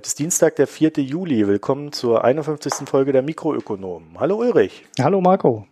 Heute ist Dienstag, der 4. Juli. Willkommen zur 51. Folge der Mikroökonomen. Hallo Ulrich. Hallo Marco.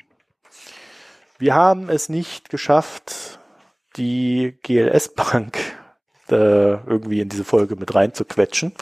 Wir haben es nicht geschafft, die GLS Bank äh, irgendwie in diese Folge mit reinzuquetschen.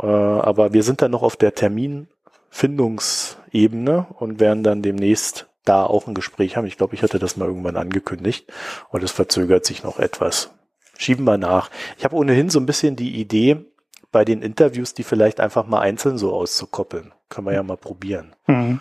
Äh, aber wir sind dann noch auf der Terminfindungsebene und werden dann demnächst da auch ein Gespräch haben. Ich glaube, ich hatte das mal irgendwann angekündigt und es verzögert sich noch etwas. Schieben wir nach. Ich habe ohnehin so ein bisschen die Idee, bei den Interviews, die vielleicht einfach mal einzeln so auszukoppeln. Können wir ja mal probieren. Mhm.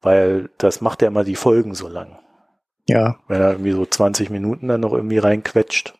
Weil das macht ja immer die Folgen so lang. Ja. Wenn er irgendwie so 20 Minuten dann noch irgendwie reinquetscht.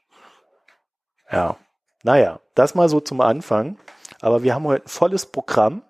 Ja. Naja, das mal so zum Anfang. Aber wir haben heute ein volles Programm.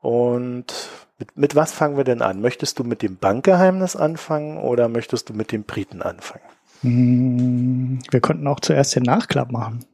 Und mit, mit was fangen wir denn an? Möchtest du mit dem Bankgeheimnis anfangen oder möchtest du mit dem Briten anfangen? Hm, wir könnten auch zuerst den Nachklapp machen.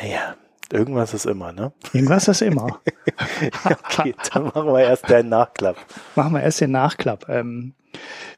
Ja, irgendwas ist immer, ne? Irgendwas ist immer. okay, dann machen wir erst den Nachklapp. Machen wir erst den Nachklapp. Ähm,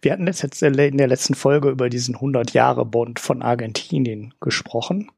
wir hatten jetzt in der letzten Folge über diesen 100-Jahre-Bond von Argentinien gesprochen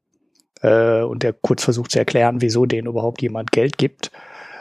äh, und der kurz versucht zu erklären, wieso denen überhaupt jemand Geld gibt.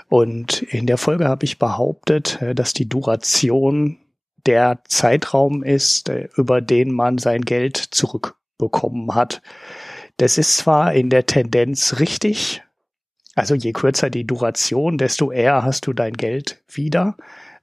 Und in der Folge habe ich behauptet, äh, dass die Duration der Zeitraum ist, äh, über den man sein Geld zurückbekommen hat. Das ist zwar in der Tendenz richtig, also je kürzer die Duration, desto eher hast du dein Geld wieder,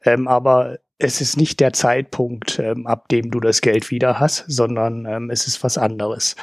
ähm, aber es ist nicht der Zeitpunkt, ähm, ab dem du das Geld wieder hast, sondern ähm, es ist was anderes.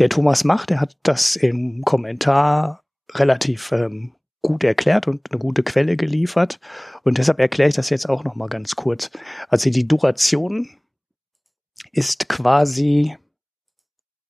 Der Thomas Mach, der hat das im Kommentar relativ ähm, gut erklärt und eine gute Quelle geliefert. Und deshalb erkläre ich das jetzt auch noch mal ganz kurz. Also die Duration ist quasi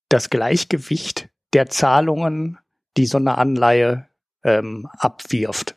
das Gleichgewicht der Zahlungen, die so eine Anleihe ähm, abwirft.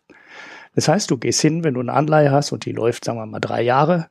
Das heißt, du gehst hin, wenn du eine Anleihe hast und die läuft, sagen wir mal, drei Jahre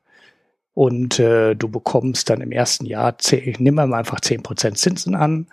und äh, du bekommst dann im ersten Jahr, zehn, nimm mal einfach zehn Prozent Zinsen an,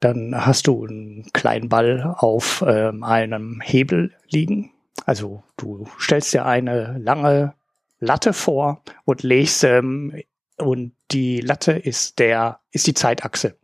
dann hast du einen kleinen Ball auf ähm, einem Hebel liegen. Also du stellst dir eine lange Latte vor und legst ähm, und die Latte ist der ist die Zeitachse.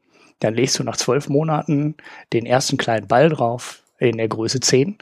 Dann legst du nach zwölf Monaten den ersten kleinen Ball drauf in der Größe 10.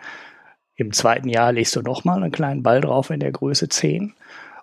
Im zweiten Jahr legst du nochmal einen kleinen Ball drauf in der Größe 10.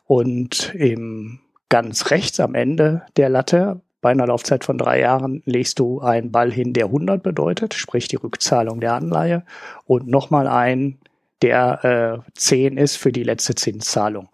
Und im ganz rechts am Ende der Latte, bei einer Laufzeit von drei Jahren, legst du einen Ball hin, der 100 bedeutet, sprich die Rückzahlung der Anleihe, und nochmal einen, der äh, 10 ist für die letzte Zinszahlung.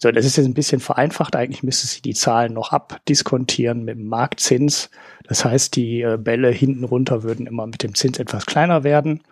So, das ist jetzt ein bisschen vereinfacht. Eigentlich müsste sie die Zahlen noch abdiskontieren mit dem Marktzins. Das heißt, die äh, Bälle hinten runter würden immer mit dem Zins etwas kleiner werden.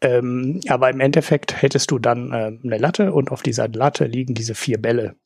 Ähm, aber im Endeffekt hättest du dann äh, eine Latte und auf dieser Latte liegen diese vier Bälle.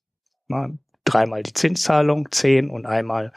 Na, dreimal die Zinszahlung, zehn und einmal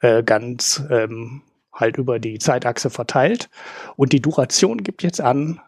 äh, ganz ähm, halt über die Zeitachse verteilt. Und die Duration gibt jetzt an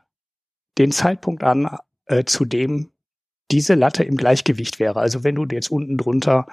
den Zeitpunkt an, äh, zu dem diese Latte im Gleichgewicht wäre. Also wenn du jetzt unten drunter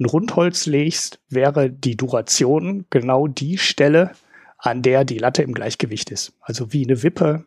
ein Rundholz legst, wäre die Duration genau die Stelle, an der die Latte im Gleichgewicht ist. Also wie eine Wippe.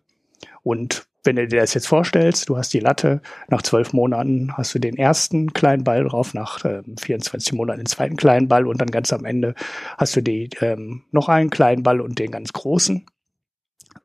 Und wenn du dir das jetzt vorstellst, du hast die Latte, nach zwölf Monaten hast du den ersten kleinen Ball drauf, nach äh, 24 Monaten den zweiten kleinen Ball und dann ganz am Ende hast du die, ähm, noch einen kleinen Ball und den ganz großen.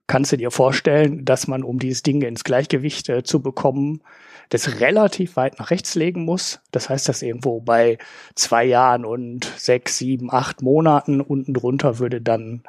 Kannst du dir vorstellen, dass man, um dieses Ding ins Gleichgewicht äh, zu bekommen, das relativ weit nach rechts legen muss. Das heißt, dass irgendwo bei zwei Jahren und sechs, sieben, acht Monaten unten drunter würde dann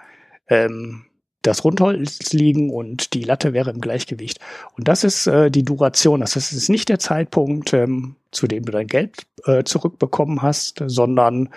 ähm, das Rundholz liegen und die Latte wäre im Gleichgewicht. Und das ist äh, die Duration. Das heißt, es ist nicht der Zeitpunkt, ähm, zu dem du dein Geld äh, zurückbekommen hast, sondern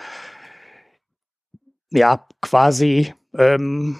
ja, quasi ähm,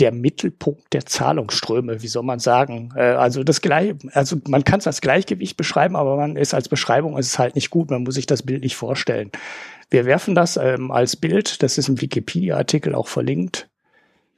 der Mittelpunkt der Zahlungsströme, wie soll man sagen? Äh, also das gleich, also man kann es als Gleichgewicht beschreiben, aber man ist als Beschreibung ist es halt nicht gut. Man muss sich das Bild nicht vorstellen. Wir werfen das ähm, als Bild, das ist im Wikipedia-Artikel auch verlinkt,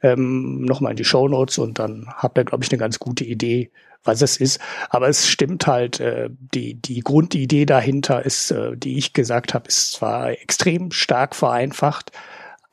ähm, nochmal in die Show Notes und dann habt ihr, glaube ich, eine ganz gute Idee, was es ist. Aber es stimmt halt, äh, die, die Grundidee dahinter ist, äh, die ich gesagt habe, ist zwar extrem stark vereinfacht,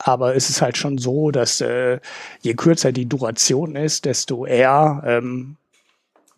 aber es ist halt schon so, dass äh, je kürzer die Duration ist, desto eher, ähm,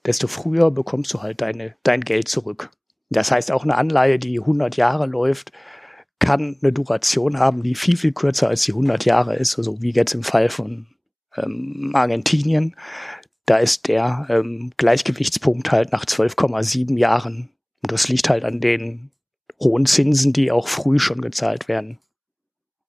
desto früher bekommst du halt deine, dein Geld zurück. Das heißt, auch eine Anleihe, die 100 Jahre läuft, kann eine Duration haben, die viel, viel kürzer als die 100 Jahre ist, so also wie jetzt im Fall von ähm, Argentinien, da ist der ähm, Gleichgewichtspunkt halt nach 12,7 Jahren. Und das liegt halt an den hohen Zinsen, die auch früh schon gezahlt werden.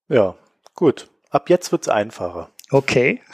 Ja, gut. Ab jetzt wird's einfacher. Okay.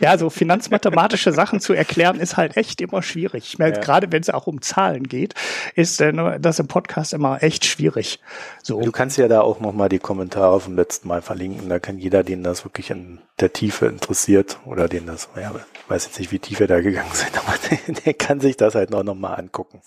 Ja, so finanzmathematische Sachen zu erklären ist halt echt immer schwierig. Ich merke, ja. gerade wenn es auch um Zahlen geht, ist äh, das im Podcast immer echt schwierig. So. Du kannst ja da auch nochmal die Kommentare vom letzten Mal verlinken. Da kann jeder, den das wirklich in der Tiefe interessiert oder den das, ja, ich weiß jetzt nicht, wie tief wir da gegangen sind, aber der, der kann sich das halt noch, noch mal angucken.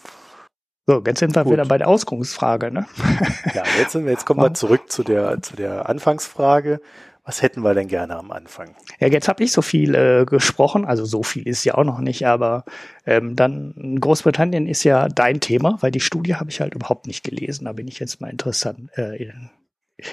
So, jetzt sind wir Gut. wieder bei der Ausgangsfrage, ne? Ja, jetzt sind wir, jetzt kommen wir zurück zu der, zu der Anfangsfrage. Was hätten wir denn gerne am Anfang? Ja, jetzt habe ich so viel äh, gesprochen, also so viel ist ja auch noch nicht, aber ähm, dann Großbritannien ist ja dein Thema, weil die Studie habe ich halt überhaupt nicht gelesen. Da bin ich jetzt mal interessant, äh,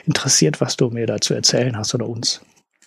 interessiert, was du mir dazu erzählen hast oder uns.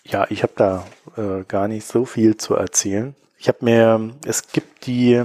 Ja, ich habe da äh, gar nicht so viel zu erzählen. Ich habe mir, es gibt die,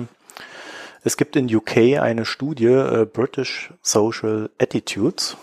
es gibt in UK eine Studie, äh, British Social Attitudes,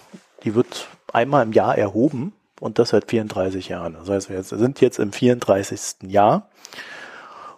die wird einmal im Jahr erhoben und das seit 34 Jahren. Das heißt, wir sind jetzt im 34. Jahr.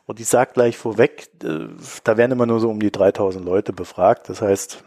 Und ich sage gleich vorweg, äh, da werden immer nur so um die 3000 Leute befragt. Das heißt,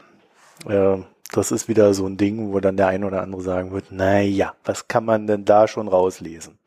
äh, das ist wieder so ein Ding, wo dann der ein oder andere sagen wird, na ja, was kann man denn da schon rauslesen?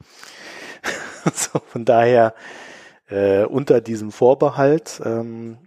so, von daher, äh, unter diesem Vorbehalt, ähm,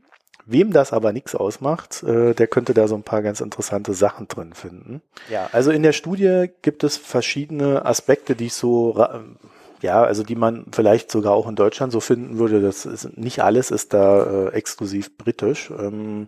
Wem das aber nichts ausmacht, äh, der könnte da so ein paar ganz interessante Sachen drin finden. Ja, also in der Studie gibt es verschiedene Aspekte, die ich so, ja, also die man vielleicht sogar auch in Deutschland so finden würde. Das ist nicht alles ist da äh, exklusiv britisch. Ähm,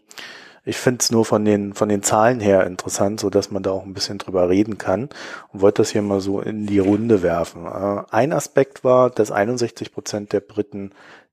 ich finde es nur von den von den Zahlen her interessant, so dass man da auch ein bisschen drüber reden kann und wollte das hier mal so in die Runde werfen. Äh, ein Aspekt war, dass 61 Prozent der Briten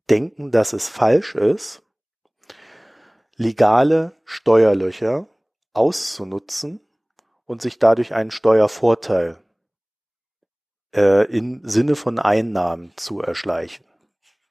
denken, dass es falsch ist, legale Steuerlöcher auszunutzen und sich dadurch einen Steuervorteil äh, im Sinne von Einnahmen zu erschleichen.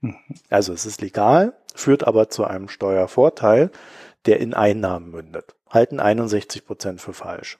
Mhm. Also es ist legal, führt aber zu einem Steuervorteil, der in Einnahmen mündet. Halten 61 Prozent für falsch.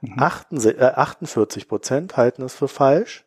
Mhm. 48 äh, Prozent halten es für falsch,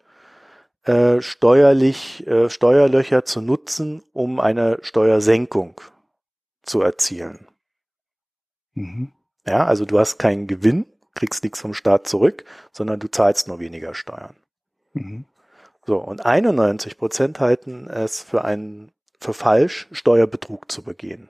äh, steuerlich äh, Steuerlöcher zu nutzen, um eine Steuersenkung zu erzielen. Mhm. Ja, also du hast keinen Gewinn, kriegst nichts vom Staat zurück, sondern du zahlst nur weniger Steuern. Mhm. So, und 91 Prozent halten es für einen, für falsch, Steuerbetrug zu begehen.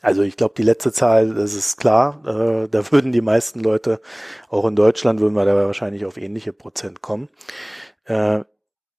Also ich glaube, die letzte Zahl, das ist klar, äh, da würden die meisten Leute, auch in Deutschland, würden wir da wahrscheinlich auf ähnliche Prozent kommen. Äh,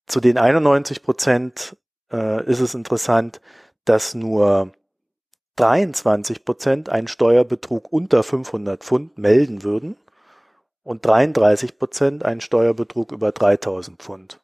zu den 91 Prozent äh, ist es interessant, dass nur 23 Prozent einen Steuerbetrug unter 500 Pfund melden würden und 33 Prozent einen Steuerbetrug über 3000 Pfund.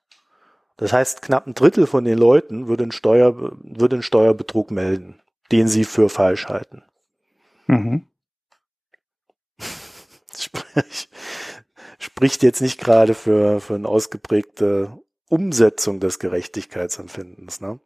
Das heißt, knapp ein Drittel von den Leuten würde einen, Steuer, würde einen Steuerbetrug melden, den sie für falsch halten. Mhm. Sprich, spricht jetzt nicht gerade für, für eine ausgeprägte Umsetzung des Gerechtigkeitsempfindens. Ne?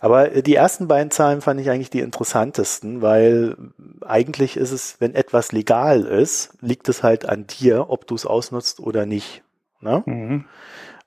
Aber äh, die ersten beiden Zahlen fand ich eigentlich die interessantesten, weil eigentlich ist es, wenn etwas legal ist, liegt es halt an dir, ob du es ausnutzt oder nicht. Ne? Mhm.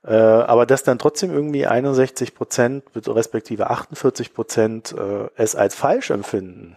Äh, aber dass dann trotzdem irgendwie 61 Prozent respektive 48 Prozent äh, es als falsch empfinden,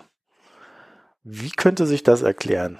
wie könnte sich das erklären?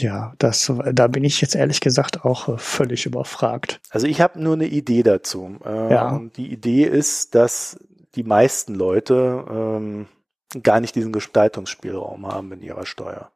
Ja, das, da bin ich jetzt ehrlich gesagt auch äh, völlig überfragt. Also ich habe nur eine Idee dazu. Äh, ja. Und die Idee ist, dass die meisten Leute ähm, gar nicht diesen Gestaltungsspielraum haben in ihrer Steuer.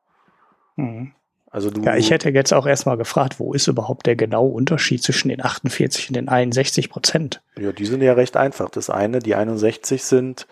Mhm. Also du, ja, ich hätte jetzt auch erstmal gefragt, wo ist überhaupt der genaue Unterschied zwischen den 48 und den 61 Prozent? Ja, die sind ja recht einfach. Das eine, die 61 sind,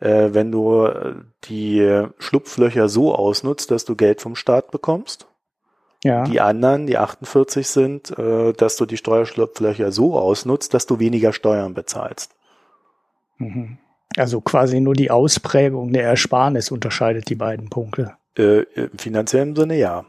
äh, wenn du die Schlupflöcher so ausnutzt, dass du Geld vom Staat bekommst. Ja. Die anderen, die 48 sind, äh, dass du die Steuerschlupflöcher so ausnutzt, dass du weniger Steuern bezahlst. Mhm. Also quasi nur die Ausprägung der Ersparnis unterscheidet die beiden Punkte. Äh, Im finanziellen Sinne ja.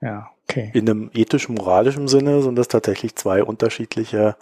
Ja, okay. In einem ethisch-moralischen Sinne sind das tatsächlich zwei unterschiedliche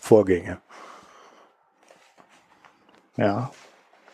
Vorgänge. Ja.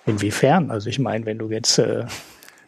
Inwiefern? Also ich meine, wenn du jetzt äh,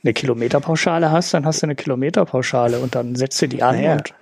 eine Kilometerpauschale hast, dann hast du eine Kilometerpauschale und dann setzt du die an naja, und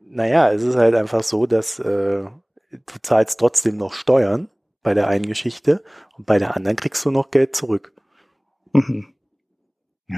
Naja, es ist halt einfach so, dass äh, du zahlst trotzdem noch Steuern bei der einen Geschichte und bei der anderen kriegst du noch Geld zurück. Mhm.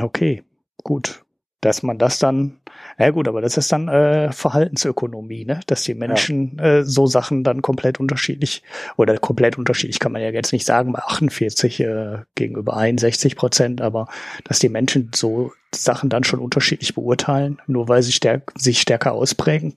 Okay, gut. Dass man das dann, ja gut, aber das ist dann äh, Verhaltensökonomie, ne? Dass die Menschen ja. äh, so Sachen dann komplett unterschiedlich oder komplett unterschiedlich kann man ja jetzt nicht sagen bei 48 äh, gegenüber 61 Prozent, aber dass die Menschen so Sachen dann schon unterschiedlich beurteilen, nur weil sie stärk sich stärker ausprägen,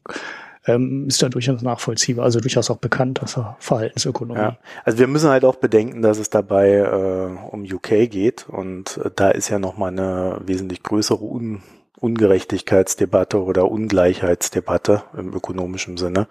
ähm, ist da durchaus nachvollziehbar, also durchaus auch bekannt, dass er Verhaltensökonomie. Ja. Also wir müssen halt auch bedenken, dass es dabei äh, um UK geht und äh, da ist ja nochmal eine wesentlich größere Un Ungerechtigkeitsdebatte oder Ungleichheitsdebatte im ökonomischen Sinne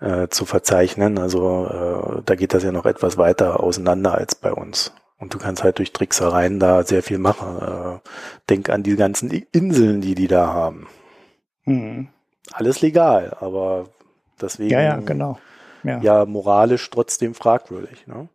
äh, zu verzeichnen. Also äh, da geht das ja noch etwas weiter auseinander als bei uns. Und du kannst halt durch Tricksereien da sehr viel machen. Äh, denk an die ganzen Inseln, die die da haben. Mhm alles legal, aber deswegen ja, ja, genau. ja. ja moralisch trotzdem fragwürdig. Ne?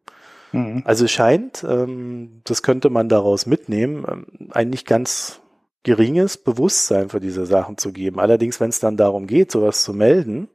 Mhm. Also es scheint, ähm, das könnte man daraus mitnehmen, ähm, ein nicht ganz geringes Bewusstsein für diese Sachen zu geben. Allerdings, wenn es dann darum geht, sowas zu melden,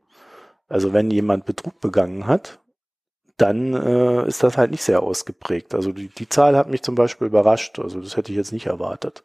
also wenn jemand Betrug begangen hat, dann äh, ist das halt nicht sehr ausgeprägt. Also die, die Zahl hat mich zum Beispiel überrascht. Also das hätte ich jetzt nicht erwartet.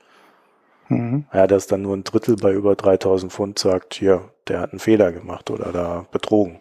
Mhm. Ja, dass dann nur ein Drittel bei über 3000 Pfund sagt, hier, der hat einen Fehler gemacht oder da betrogen.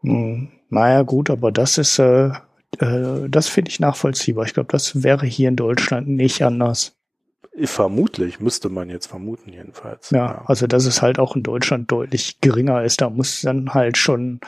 Mhm. Naja, gut, aber das ist, äh, äh, das finde ich nachvollziehbar. Ich glaube, das wäre hier in Deutschland nicht anders. Vermutlich, müsste man jetzt vermuten, jedenfalls. Ja, ja, also dass es halt auch in Deutschland deutlich geringer ist. Da muss dann halt schon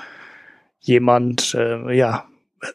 jemand, äh, ja,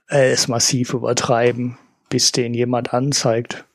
es massiv übertreiben, bis den jemand anzeigt.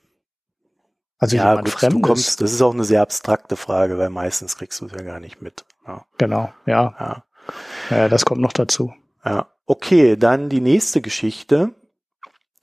Also ja, jemand gut, Fremdes. Du kommst, das ist auch eine sehr abstrakte Frage, weil meistens kriegst du es ja gar nicht mit. Ja. Genau, ja. ja. Ja, das kommt noch dazu. Ja. Okay, dann die nächste Geschichte.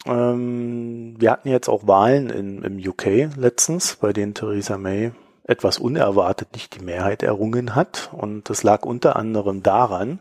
Ähm, wir hatten jetzt auch Wahlen in, im UK letztens, bei denen Theresa May etwas unerwartet nicht die Mehrheit errungen hat. Und das lag unter anderem daran,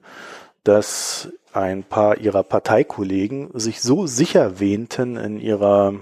dass ein paar ihrer Parteikollegen sich so sicher wähnten in ihrer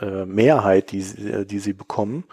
äh, Mehrheit, die, äh, die sie bekommen,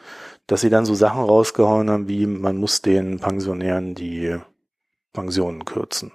dass sie dann so Sachen rausgehauen haben, wie man muss den Pensionären die Pensionen kürzen.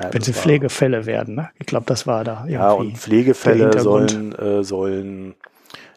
Ja, Wenn sie Pflegefälle werden, ne? Ich glaube, das war da. Ja, und Pflegefälle sollen, äh, sollen,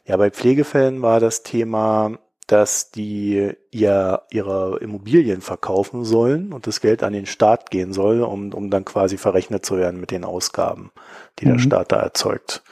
ja, bei Pflegefällen war das Thema, dass die ihr, ihre Immobilien verkaufen sollen und das Geld an den Staat gehen soll, um, um dann quasi verrechnet zu werden mit den Ausgaben, die mhm. der Staat da erzeugt.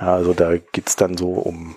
Ja, also da geht's dann so um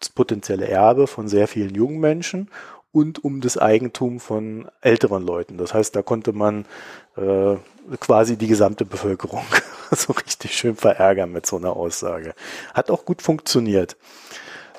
das potenzielle Erbe von sehr vielen jungen Menschen und um das Eigentum von älteren Leuten. Das heißt, da konnte man äh, quasi die gesamte Bevölkerung so richtig schön verärgern mit so einer Aussage. Hat auch gut funktioniert.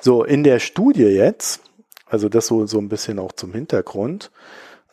So, in der Studie jetzt, also das so, so ein bisschen auch zum Hintergrund,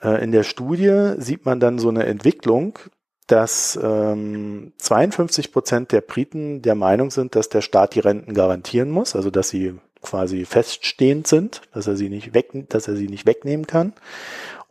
äh, in der Studie sieht man dann so eine Entwicklung, dass ähm, 52 Prozent der Briten der Meinung sind, dass der Staat die Renten garantieren muss, also dass sie quasi feststehend sind, dass er sie nicht weg, dass er sie nicht wegnehmen kann.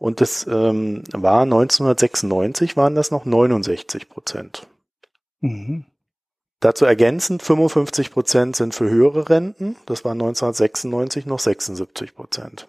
Und das ähm, war 1996 waren das noch 69 Prozent. Mhm. Dazu ergänzend 55 Prozent sind für höhere Renten. Das war 1996 noch 76 Prozent.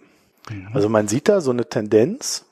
Mhm. Also man sieht da so eine Tendenz,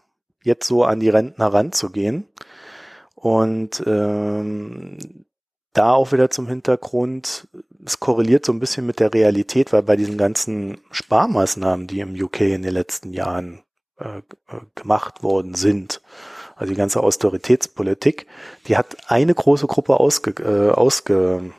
jetzt so an die Renten heranzugehen. Und ähm, da auch wieder zum Hintergrund, es korreliert so ein bisschen mit der Realität, weil bei diesen ganzen Sparmaßnahmen, die im UK in den letzten Jahren äh, äh, gemacht worden sind, also die ganze Austeritätspolitik, die hat eine große Gruppe ausge, äh, ausge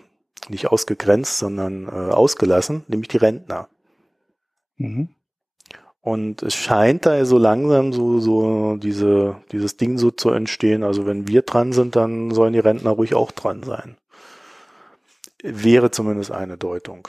nicht ausgegrenzt, sondern äh, ausgelassen, nämlich die Rentner. Mhm. Und es scheint da so langsam so, so diese, dieses Ding so zu entstehen. Also wenn wir dran sind, dann sollen die Rentner ruhig auch dran sein. Wäre zumindest eine Deutung.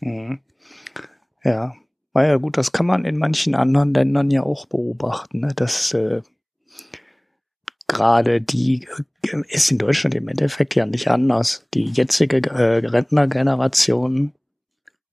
Mhm. Ja, war ja gut, das kann man in manchen anderen Ländern ja auch beobachten, ne? dass äh, gerade die äh, ist in Deutschland im Endeffekt ja nicht anders. Die jetzige äh, Rentnergeneration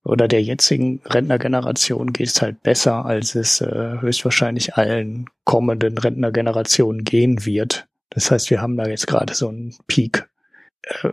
oder der jetzigen Rentnergeneration geht es halt besser, als es äh, höchstwahrscheinlich allen kommenden Rentnergenerationen gehen wird. Das heißt, wir haben da jetzt gerade so einen Peak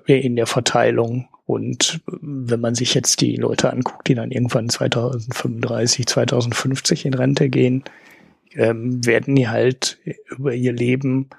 äh, in der Verteilung. Und wenn man sich jetzt die Leute anguckt, die dann irgendwann 2035, 2050 in Rente gehen, ähm, werden die halt über ihr Leben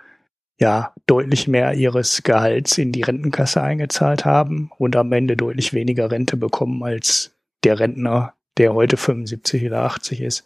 ja deutlich mehr ihres Gehalts in die Rentenkasse eingezahlt haben und am Ende deutlich weniger Rente bekommen als der Rentner, der heute 75 oder 80 ist.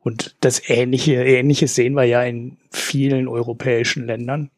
Und das ähnliche, ähnliches sehen wir ja in vielen europäischen Ländern.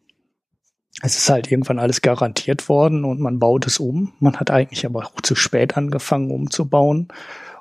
Es ist halt irgendwann alles garantiert worden und man baut es um. Man hat eigentlich aber auch zu spät angefangen umzubauen.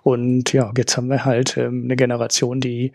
Und ja, jetzt haben wir halt ähm, eine Generation, die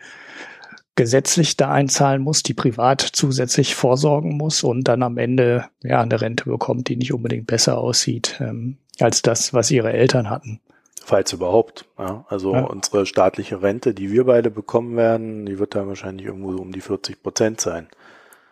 gesetzlich da einzahlen muss, die privat zusätzlich vorsorgen muss und dann am Ende ja eine Rente bekommt, die nicht unbedingt besser aussieht ähm, als das, was ihre Eltern hatten. Falls überhaupt. Ja. Also ja. unsere staatliche Rente, die wir beide bekommen werden, die wird dann wahrscheinlich irgendwo so um die 40 Prozent sein.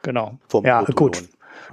Genau. ja, gut.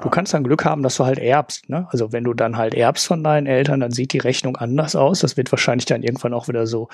Du kannst dann Glück haben, dass du halt erbst. Ne? Also wenn du dann halt erbst von deinen Eltern, dann sieht die Rechnung anders aus. Das wird wahrscheinlich dann irgendwann auch wieder so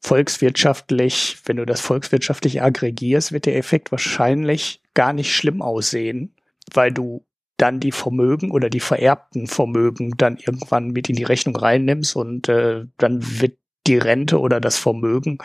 volkswirtschaftlich, wenn du das volkswirtschaftlich aggregierst, wird der Effekt wahrscheinlich gar nicht schlimm aussehen, weil du dann die Vermögen oder die vererbten Vermögen dann irgendwann mit in die Rechnung reinnimmst und äh, dann wird die Rente oder das Vermögen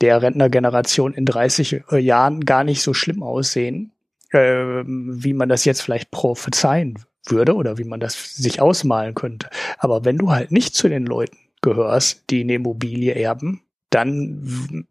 der Rentnergeneration in 30 äh, Jahren gar nicht so schlimm aussehen, äh, wie man das jetzt vielleicht prophezeien würde oder wie man das sich ausmalen könnte. Aber wenn du halt nicht zu den Leuten gehörst, die eine Immobilie erben, dann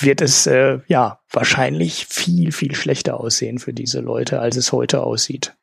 wird es äh, ja wahrscheinlich viel, viel schlechter aussehen für diese Leute, als es heute aussieht.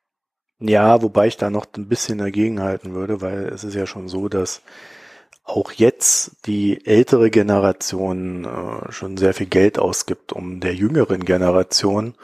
Ja, wobei ich da noch ein bisschen dagegenhalten würde, weil es ist ja schon so, dass auch jetzt die ältere Generation äh, schon sehr viel Geld ausgibt, um der jüngeren Generation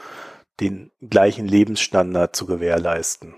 den gleichen Lebensstandard zu gewährleisten.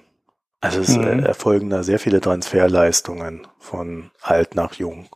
Also es mhm. erfolgen da sehr viele Transferleistungen von alt nach jung.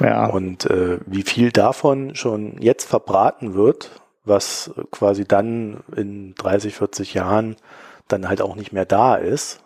Ja. Und äh, wie viel davon schon jetzt verbraten wird, was quasi dann in 30, 40 Jahren dann halt auch nicht mehr da ist,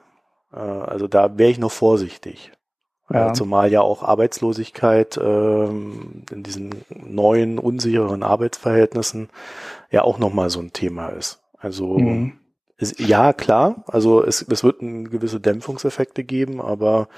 äh, also da wäre ich noch vorsichtig. Äh, ja. Zumal ja auch Arbeitslosigkeit ähm, in diesen neuen, unsicheren Arbeitsverhältnissen ja auch nochmal so ein Thema ist. Also mhm. ist, ja, klar, also es, es wird gewisse Dämpfungseffekte geben, aber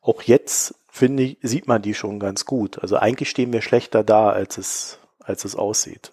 auch jetzt finde ich, sieht man die schon ganz gut. Also eigentlich stehen wir schlechter da, als es, als es aussieht.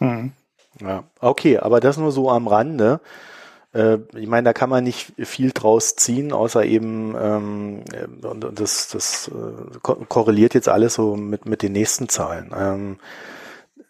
Mhm. Ja, okay, aber das nur so am Rande. Äh, ich meine, da kann man nicht viel draus ziehen, außer eben, ähm, und, und das, das äh, korreliert jetzt alles so mit, mit den nächsten Zahlen. Ähm,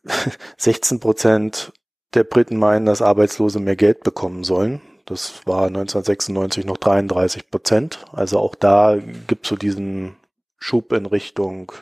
16 Prozent der Briten meinen, dass Arbeitslose mehr Geld bekommen sollen. Das war 1996 noch 33 Prozent. Also auch da gibt es so diesen Schub in Richtung,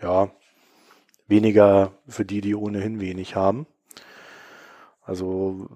ja, weniger für die, die ohnehin wenig haben. Also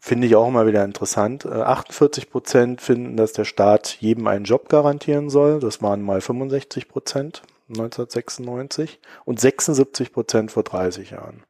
finde ich auch immer wieder interessant. 48 äh, Prozent finden, dass der Staat jedem einen Job garantieren soll. Das waren mal 65 Prozent 1996 und 76 Prozent vor 30 Jahren.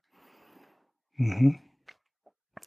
Mhm.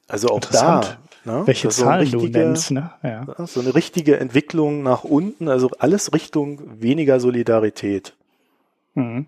Also auch da Ne? Welche also Zahlen du nennst, ne? Ja. So eine richtige Entwicklung nach unten, also alles Richtung weniger Solidarität. Mhm.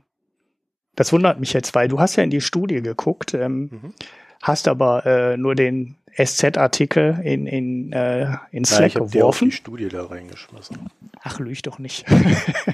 Das wundert mich jetzt, weil du hast ja in die Studie geguckt, ähm, mhm. hast aber äh, nur den SZ-Artikel in, in, äh, in Slack ja, ich geworfen. Ich die Studie da reingeschmissen. Ach, lüg doch nicht.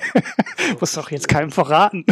Muss doch jetzt keinem verraten.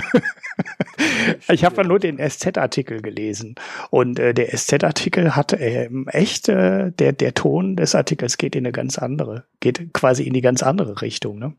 ich habe ja nur den SZ-Artikel gelesen. Und äh, der SZ-Artikel hat äh, echt, äh, der, der Ton des Artikels geht in eine ganz andere, geht quasi in die ganz andere Richtung, ne?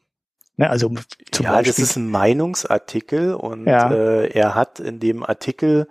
Ne, also zum ja, Beispiel, das ist ein Meinungsartikel und ja. äh, er hat in dem Artikel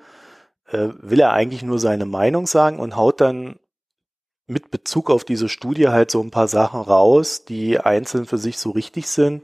äh, will er eigentlich nur seine Meinung sagen und haut dann mit Bezug auf diese Studie halt so ein paar Sachen raus, die einzeln für sich so richtig sind,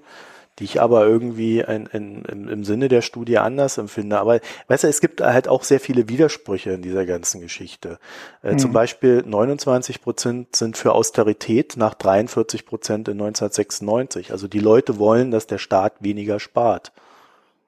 die ich aber irgendwie in, in, im Sinne der Studie anders empfinde. Aber weißt du, es gibt halt auch sehr viele Widersprüche in dieser ganzen Geschichte. Äh, mhm. Zum Beispiel 29 Prozent sind für Austerität nach 43 Prozent in 1996. Also die Leute wollen, dass der Staat weniger spart.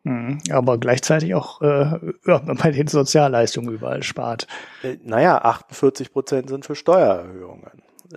Mhm. Aber gleichzeitig auch äh, ja, bei den Sozialleistungen überall spart. Äh, naja, 48 Prozent sind für Steuererhöhungen.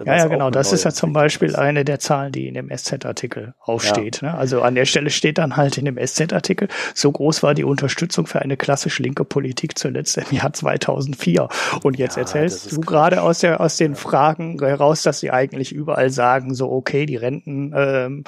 Ja, ja, genau. Das ist ja zum Beispiel eine der Zahlen, die in dem SZ-Artikel aufsteht. Ja. Ne? Also an der Stelle steht dann halt in dem SZ-Artikel, so groß war die Unterstützung für eine klassisch linke Politik zuletzt im Jahr 2004. Und jetzt ja, erzählst du gerade aus, der, aus den ja. Fragen heraus, dass sie eigentlich überall sagen, so okay, die Renten ähm,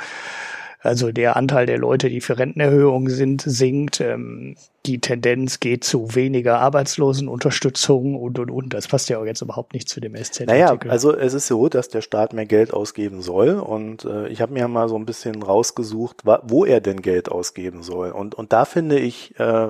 Also der Anteil der Leute, die für Rentenerhöhungen sind, sinkt. Ähm, die Tendenz geht zu weniger Arbeitslosenunterstützung und und und. Das passt ja auch jetzt überhaupt nicht zu dem SZ. Naja, also es ist so, dass der Staat mehr Geld ausgeben soll und äh, ich habe mir mal so ein bisschen rausgesucht, wo er denn Geld ausgeben soll. Und und da finde ich, äh,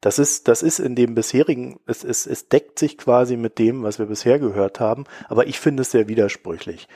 das ist das ist in dem bisherigen, es, es, es deckt sich quasi mit dem, was wir bisher gehört haben, aber ich finde es sehr widersprüchlich.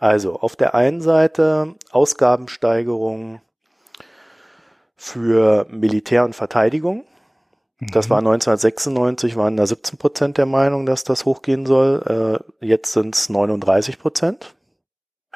Also auf der einen Seite Ausgabensteigerung für Militär und Verteidigung. Das war 1996, mhm. waren da 17 Prozent der Meinung, dass das hochgehen soll. Äh, jetzt sind es 39 Prozent.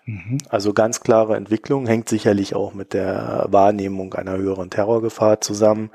Mhm. Also ganz klare Entwicklung, hängt sicherlich auch mit der Wahrnehmung einer höheren Terrorgefahr zusammen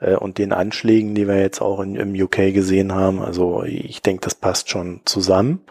äh, und den Anschlägen, die wir jetzt auch in, im UK gesehen haben. Also ich denke, das passt schon zusammen.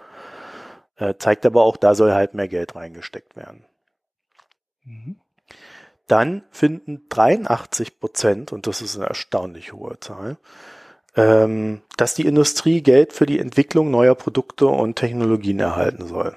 Äh, zeigt aber auch, da soll halt mehr Geld reingesteckt werden. Mhm. Dann finden 83 Prozent, und das ist eine erstaunlich hohe Zahl, ähm, dass die Industrie Geld für die Entwicklung neuer Produkte und Technologien erhalten soll.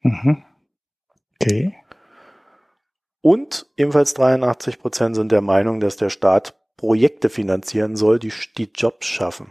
Mhm. Okay. Und ebenfalls 83 Prozent sind der Meinung, dass der Staat Projekte finanzieren soll, die die Jobs schaffen.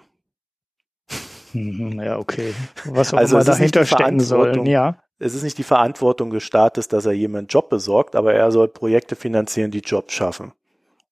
Mhm, ja, okay. Was auch also immer dahinter stecken soll, ja. Es ist nicht die Verantwortung des Staates, dass er jemanden Job besorgt, aber er soll Projekte finanzieren, die Jobs schaffen.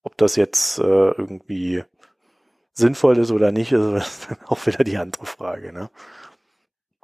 Ob das jetzt äh, irgendwie sinnvoll ist oder nicht, ist auch wieder die andere Frage. Ne?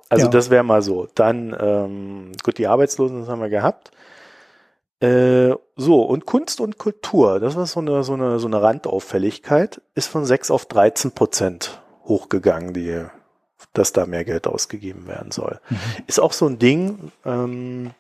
Also ja. das wäre mal so. Dann, ähm, gut, die Arbeitslosen, das haben wir gehabt. Äh, so, und Kunst und Kultur, das war so eine, so eine, so eine Randauffälligkeit, ist von 6 auf 13 Prozent hochgegangen, die dass da mehr Geld ausgegeben werden soll. Mhm. Ist auch so ein Ding, ähm,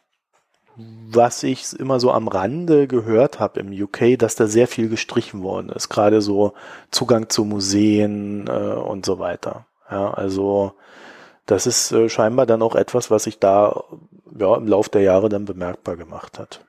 was ich immer so am Rande gehört habe im UK, dass da sehr viel gestrichen worden ist. Gerade so Zugang zu Museen äh, und so weiter. Ja, also das ist äh, scheinbar dann auch etwas, was sich da ja, im Laufe der Jahre dann bemerkbar gemacht hat.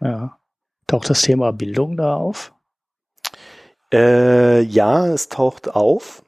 Ja. Taucht das Thema Bildung da auf? Äh, ja, es taucht auf.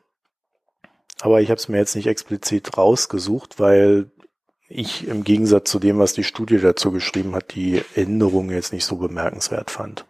Aber ich habe es mir jetzt nicht explizit rausgesucht, weil ich im Gegensatz zu dem, was die Studie dazu geschrieben hat, die Änderung jetzt nicht so bemerkenswert fand.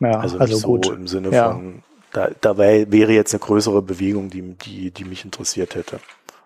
Ja, also, also so gut. im Sinne ja. von, da, da wäre jetzt eine größere Bewegung, die, die, die mich interessiert hätte.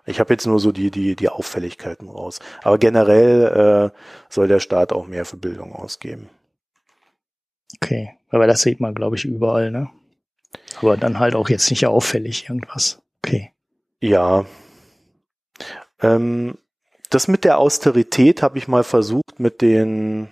Ich habe jetzt nur so die, die, die Auffälligkeiten raus. Aber generell äh, soll der Staat auch mehr für Bildung ausgeben. Okay, aber das sieht man, glaube ich, überall, ne? Aber dann halt auch jetzt nicht auffällig irgendwas. Okay. Ja. Ähm, das mit der Austerität habe ich mal versucht mit den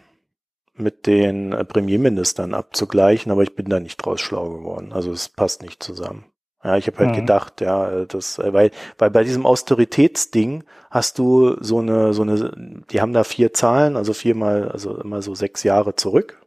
mit den Premierministern abzugleichen, aber ich bin da nicht draus schlau geworden. Also es passt nicht zusammen. Ja, ich habe halt mhm. gedacht, ja, das, weil, weil bei diesem Austeritätsding hast du so eine, so eine, die haben da vier Zahlen, also viermal, also immer so sechs Jahre zurück.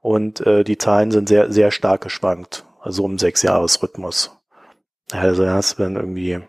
Und äh, die Zahlen sind sehr, sehr stark geschwankt, also um sechs Jahresrhythmus. Also hast du dann irgendwie,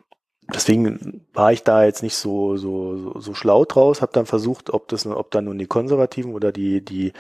deswegen war ich da jetzt nicht so so so, so schlau draus, habe dann versucht, ob das ob dann nun die Konservativen oder die die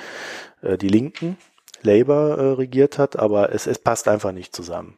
äh, die Linken Labour äh, regiert hat, aber es es passt einfach nicht zusammen.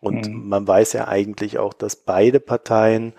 Und mhm. man weiß ja eigentlich auch, dass beide Parteien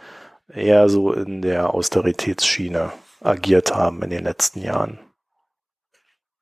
eher so in der Austeritätsschiene agiert haben in den letzten Jahren.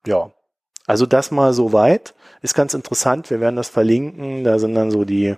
Ja, also das mal so weit. Ist ganz interessant. Wir werden das verlinken. Da sind dann so die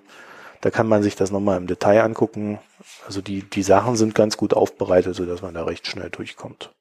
da kann man sich das nochmal im Detail angucken. Also die, die Sachen sind ganz gut aufbereitet, sodass man da recht schnell durchkommt.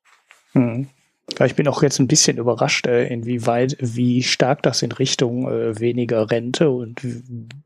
Mhm. Ich bin auch jetzt ein bisschen überrascht, äh, inwieweit, wie stark das in Richtung äh, weniger Rente und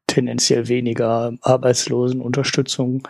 tendenziell weniger Arbeitslosenunterstützung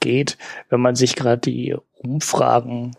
geht, wenn man sich gerade die Umfragen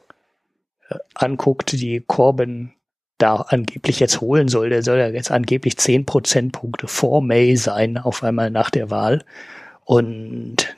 äh, anguckt, die Corbyn da angeblich jetzt holen soll. Der soll ja jetzt angeblich zehn Prozentpunkte vor May sein, auf einmal nach der Wahl. Und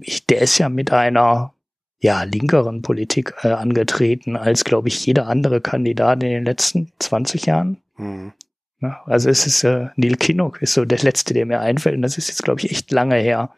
ich, der ist ja mit einer ja, linkeren Politik äh, angetreten als, glaube ich, jeder andere Kandidat in den letzten 20 Jahren. Mhm. Ja, also es ist äh, Neil Kinnock ist so der letzte, der mir einfällt. Und das ist jetzt, glaube ich, echt lange her.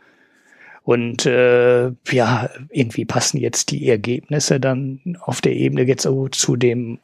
Und äh, ja, irgendwie passen jetzt die Ergebnisse dann auf der Ebene jetzt so zu dem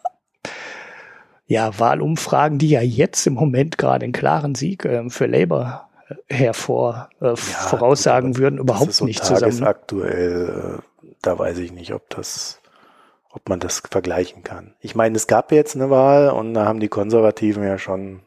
ja, Wahlumfragen, die ja jetzt im Moment gerade einen klaren Sieg äh, für Labour äh, hervor äh, ja, voraussagen würden, überhaupt nicht zusammen. Aktuell, äh, da weiß ich nicht, ob das, ob man das vergleichen kann. Ich meine, es gab jetzt eine Wahl und da haben die Konservativen ja schon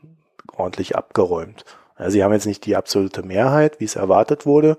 ordentlich abgeräumt. Ja, sie haben jetzt nicht die absolute Mehrheit, wie es erwartet wurde,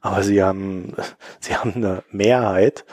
aber sie haben, sie haben eine Mehrheit.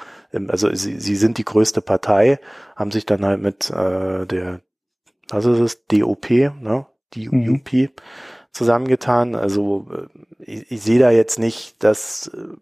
Also sie, sie sind die größte Partei, haben sich dann halt mit äh, der, ist es, DOP, ne? DUP mhm. zusammengetan. Also äh, ich, ich sehe da jetzt nicht, dass äh,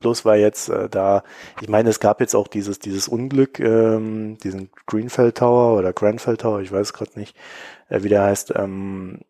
bloß weil jetzt äh, da, ich meine, es gab jetzt auch dieses dieses Unglück, ähm, diesen Greenfell Tower oder Grenfell Tower, ich weiß gerade nicht, äh, wie der heißt. Ähm,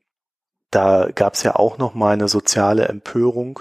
da gab es ja auch noch mal eine soziale Empörung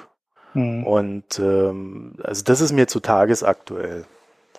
mhm. und ähm, also das ist mir zu tagesaktuell.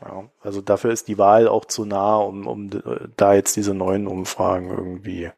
Ja, also dafür ist die Wahl auch zu nah, um, um da jetzt diese neuen Umfragen irgendwie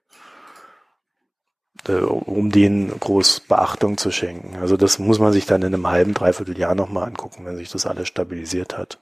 äh, um denen groß Beachtung zu schenken. Also das muss man sich dann in einem halben, dreiviertel Jahr nochmal angucken, wenn sich das alles stabilisiert hat.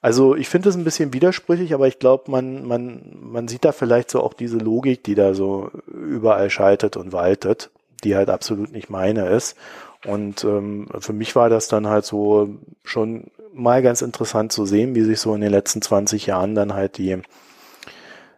Also ich finde das ein bisschen widersprüchlich, aber ich glaube, man, man, man sieht da vielleicht so auch diese Logik, die da so überall schaltet und waltet, die halt absolut nicht meine ist. Und ähm, für mich war das dann halt so schon mal ganz interessant zu sehen, wie sich so in den letzten 20 Jahren dann halt die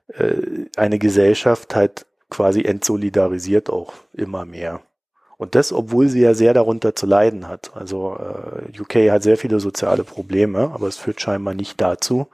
äh, eine Gesellschaft halt quasi entsolidarisiert auch immer mehr. Und das, obwohl sie ja sehr darunter zu leiden hat. Also äh, UK hat sehr viele soziale Probleme, aber es führt scheinbar nicht dazu,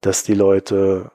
dass die Leute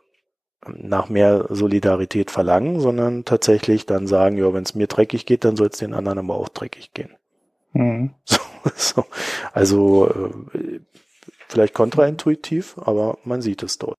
nach mehr Solidarität verlangen, sondern tatsächlich dann sagen, ja, wenn es mir dreckig geht, dann soll es den anderen aber auch dreckig gehen. Mhm. So, so. Also äh, vielleicht kontraintuitiv, aber man sieht es dort.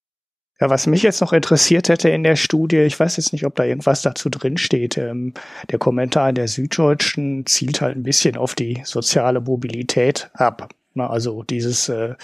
Ja, was mich jetzt noch interessiert hätte in der Studie, ich weiß jetzt nicht, ob da irgendwas dazu drin steht. Ähm, der Kommentar der Süddeutschen zielt halt ein bisschen auf die soziale Mobilität ab. Na, also dieses äh,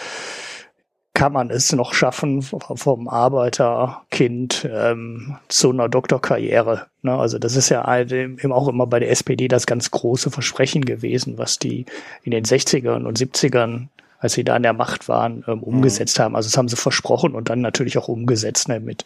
kann man es noch schaffen vom Arbeiterkind ähm, zu einer Doktorkarriere. Ne? Also das ist ja eben auch immer bei der SPD das ganz große Versprechen gewesen, was die in den 60ern und 70ern als sie da an der Macht waren, ähm, umgesetzt mhm. haben. Also das haben sie versprochen und dann natürlich auch umgesetzt ne, mit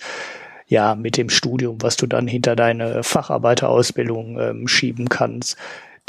ja mit dem Studium, was du dann hinter deine Facharbeiterausbildung ähm, schieben kannst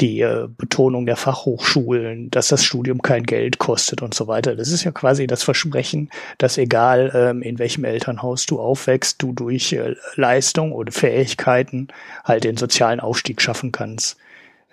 die äh, Betonung der Fachhochschulen, dass das Studium kein Geld kostet und so weiter. Das ist ja quasi das Versprechen, dass egal ähm, in welchem Elternhaus du aufwächst, du durch äh, Leistung oder Fähigkeiten halt den sozialen Aufstieg schaffen kannst.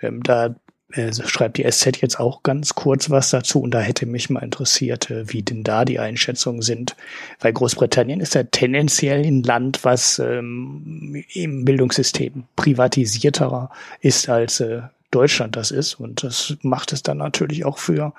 Ähm, da äh, schreibt die SZ jetzt auch ganz kurz was dazu und da hätte mich mal interessiert, äh, wie denn da die Einschätzungen sind. Weil Großbritannien ist ja tendenziell ein Land, was ähm, im Bildungssystem privatisierter ist als äh, Deutschland das ist und das macht es dann natürlich auch für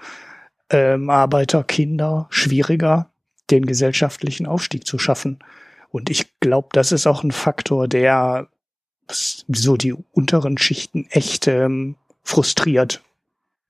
ähm, Arbeiterkinder schwieriger, den gesellschaftlichen Aufstieg zu schaffen. Und ich glaube, das ist auch ein Faktor, der so die unteren Schichten echt ähm, frustriert.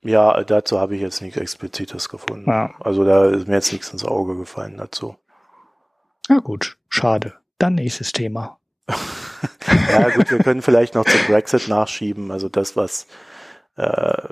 Ja, dazu habe ich jetzt nichts Explizites gefunden. Ja. Also da ist mir jetzt nichts ins Auge gefallen dazu. Na gut, schade. Dann nächstes Thema. ja gut, wir können vielleicht noch zum Brexit nachschieben. Also das, was äh,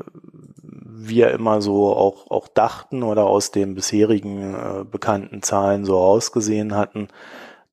wir immer so auch, auch dachten oder aus den bisherigen äh, bekannten Zahlen so ausgesehen hatten,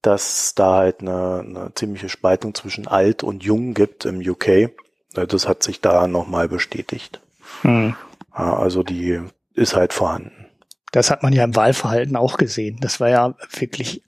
dass da halt eine, eine ziemliche Spaltung zwischen alt und jung gibt im UK. Das hat sich da nochmal bestätigt. Hm. Also die ist halt vorhanden. Das hat man ja im Wahlverhalten auch gesehen. Das war ja wirklich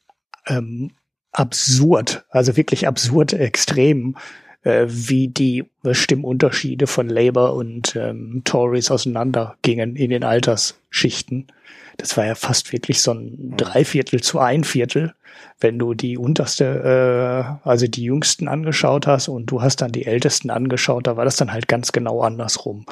ähm, absurd, also wirklich absurd extrem, äh, wie die Stimmunterschiede von Labour und ähm, Tories auseinandergingen in den Altersschichten. Das war ja fast wirklich so ein mhm. Dreiviertel zu ein Viertel, wenn du die unterste, äh, also die Jüngsten angeschaut hast und du hast dann die Ältesten angeschaut, da war das dann halt ganz genau andersrum.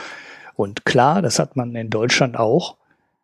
Und klar, das hat man in Deutschland auch,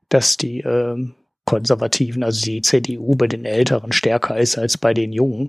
dass die äh, Konservativen, also die CDU bei den Älteren stärker ist als bei den Jungen,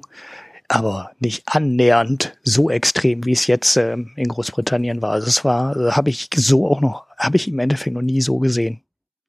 aber nicht annähernd so extrem, wie es jetzt äh, in Großbritannien war. Also es war, äh, habe ich so auch noch, habe ich im Endeffekt noch nie so gesehen.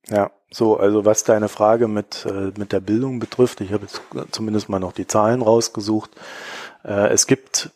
Ja, so, also was deine Frage mit, äh, mit der Bildung betrifft, ich habe jetzt zumindest mal noch die Zahlen rausgesucht. Äh, es gibt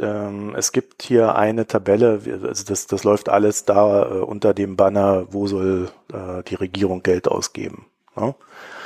ähm, es gibt hier eine Tabelle, also das, das läuft alles da äh, unter dem Banner, wo soll äh, die Regierung Geld ausgeben. Ne?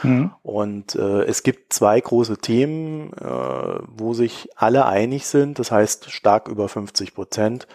Mhm. Und äh, es gibt zwei große Themen, äh, wo sich alle einig sind, das heißt stark über 50 Prozent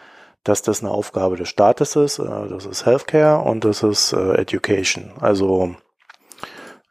dass das eine Aufgabe des Staates ist. Äh, das ist Healthcare und das ist äh, Education. Also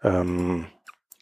ähm,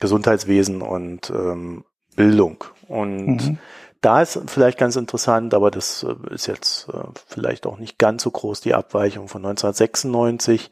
Gesundheitswesen und ähm, Bildung. Und mhm. Da ist vielleicht ganz interessant, aber das äh, ist jetzt äh, vielleicht auch nicht ganz so groß, die Abweichung von 1996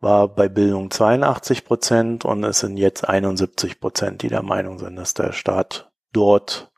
war bei Bildung 82 Prozent und es sind jetzt 71 Prozent, die der Meinung sind, dass der Staat dort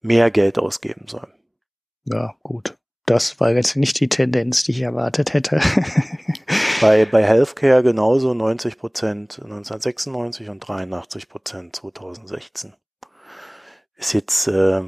mehr Geld ausgeben soll. Ja, gut. Das war jetzt nicht die Tendenz, die ich erwartet hätte. bei, bei Healthcare genauso 90 Prozent 1996 und 83 Prozent 2016. Ist jetzt äh,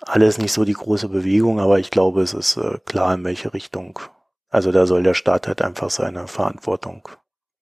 alles nicht so die große Bewegung, aber ich glaube, es ist äh, klar, in welche Richtung also da soll der Staat halt einfach seine Verantwortung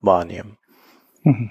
wahrnehmen. Mhm.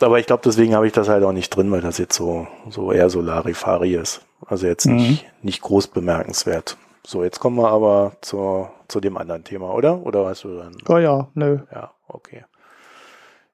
Aber ich glaube, deswegen habe ich das halt auch nicht drin, weil das jetzt so, so eher so Larifari ist. Also jetzt mhm. nicht, nicht groß bemerkenswert. So, jetzt kommen wir aber zu, zu dem anderen Thema, oder? Oder hast du dann? Oh ja, nö. Ja, okay.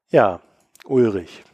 Ja, Ulrich.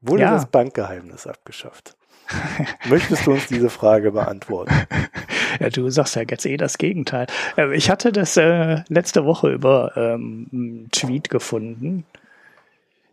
Wurde ja. das Bankgeheimnis abgeschafft? Möchtest du uns diese Frage beantworten? Ja, du sagst ja jetzt eh das Gegenteil. Ähm, ich hatte das äh, letzte Woche über ähm, einen Tweet gefunden,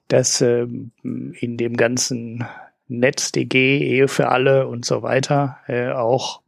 dass ähm, in dem ganzen NetzDG, Ehe für alle und so weiter äh, auch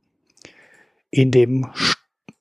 in dem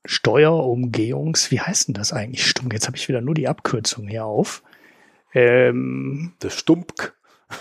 Steuerumgehungs, wie heißt denn das eigentlich? Stumm, jetzt habe ich wieder nur die Abkürzung hier auf. Ähm, das Stumpk.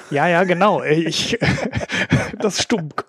Ja, ja, genau. Ich, das stimmt.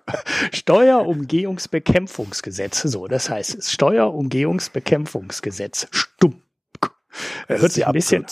Steuerumgehungsbekämpfungsgesetz. So, das heißt Steuerumgehungsbekämpfungsgesetz. Stumm. Das hört sich ein bisschen,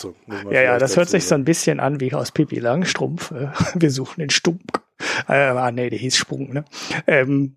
ja, ja, das hört sich so ein bisschen an wie aus Pipi Langstrumpf. Wir suchen den Stump. Äh, ah, nee, der hieß Sprung, ne? Ähm,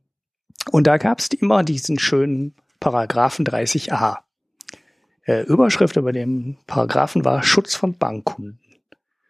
und da gab es immer diesen schönen Paragraphen 30a. Äh, Überschrift über dem Paragraphen war Schutz von Bankkunden.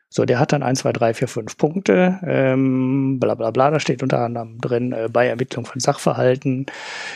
So, der hat dann 1, 2, 3, 4, 5 Punkte, ähm, bla bla bla, da steht unter anderem drin, äh, bei Ermittlung von Sachverhalten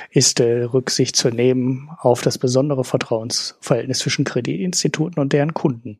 ist äh, Rücksicht zu nehmen auf das besondere Vertrauensverhältnis zwischen Kreditinstituten und deren Kunden.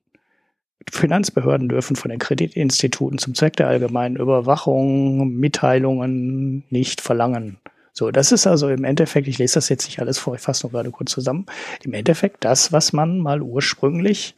Finanzbehörden dürfen von den Kreditinstituten zum Zweck der allgemeinen Überwachung Mitteilungen nicht verlangen. So, das ist also im Endeffekt, ich lese das jetzt nicht alles vor, ich fasse nur gerade kurz zusammen, im Endeffekt das, was man mal ursprünglich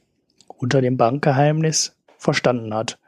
unter dem Bankgeheimnis verstanden hat.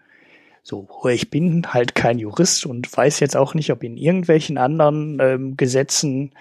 So, ich bin halt kein Jurist und weiß jetzt auch nicht, ob in irgendwelchen anderen ähm, Gesetzen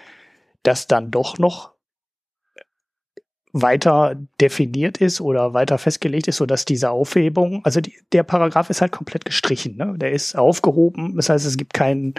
das dann doch noch weiter definiert ist oder weiter festgelegt ist, so dass diese Aufhebung, also die, der Paragraph ist halt komplett gestrichen, ne? Der ist aufgehoben, das heißt, es gibt keinen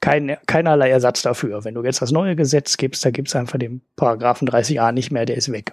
kein, keinerlei Ersatz dafür. Wenn du jetzt das neue Gesetz gibst, da gibt es einfach den Paragraphen 30a nicht mehr, der ist weg.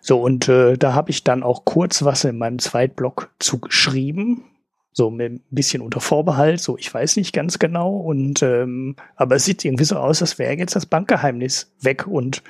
So, und äh, da habe ich dann auch kurz was in meinem Zweitblog zugeschrieben. So mit ein bisschen unter Vorbehalt, so ich weiß nicht ganz genau. Und ähm, aber es sieht irgendwie so aus, als wäre jetzt das Bankgeheimnis weg und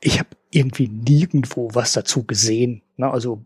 ich habe irgendwie nirgendwo was dazu gesehen. Ne? Also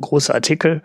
große Artikel.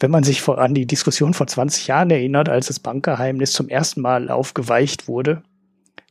Wenn man sich vor, an die Diskussion vor 20 Jahren erinnert, als das Bankgeheimnis zum ersten Mal aufgeweicht wurde,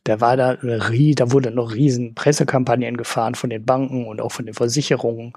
da war da, da wurde noch riesen Pressekampagnen gefahren von den Banken und auch von den Versicherungen,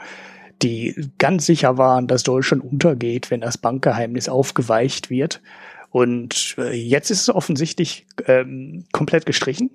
die ganz sicher waren, dass Deutschland untergeht, wenn das Bankgeheimnis aufgeweicht wird. Und äh, jetzt ist es offensichtlich ähm, komplett gestrichen.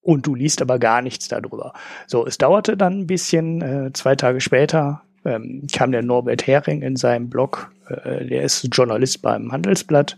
Und du liest aber gar nichts darüber. So, es dauerte dann ein bisschen. Äh, zwei Tage später ähm, kam der Norbert Hering in seinem Blog. Äh, der ist Journalist beim Handelsblatt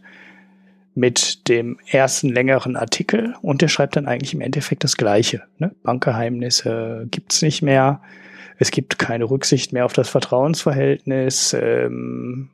mit dem ersten längeren Artikel und der schreibt dann eigentlich im Endeffekt das Gleiche. Ne? Bankgeheimnisse gibt's nicht mehr. Es gibt keine Rücksicht mehr auf das Vertrauensverhältnis. Ähm,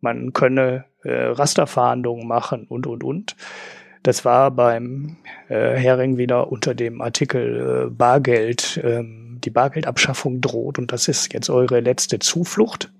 man könne äh, Rasterfahndungen machen und, und, und. Das war beim äh, Hering wieder unter dem Artikel äh, Bargeld, ähm, die Bargeldabschaffung droht und das ist jetzt eure letzte Zuflucht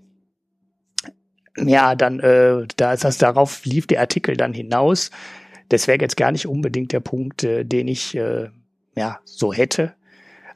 ja, dann, äh, da ist das, darauf lief der Artikel dann hinaus. Das wäre jetzt gar nicht unbedingt der Punkt, äh, den ich äh, ja so hätte.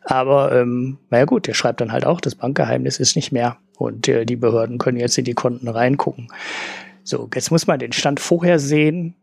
Aber ähm, naja gut, der schreibt dann halt auch, das Bankgeheimnis ist nicht mehr und äh, die Behörden können jetzt in die Konten reingucken. So, jetzt muss man den Stand vorher sehen.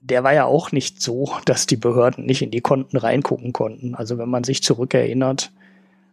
Der war ja auch nicht so, dass die Behörden nicht in die Konten reingucken konnten. Also wenn man sich zurückerinnert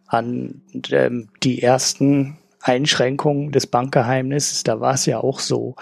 an ähm, die ersten Einschränkung des Bankgeheimnisses, da war es ja auch so,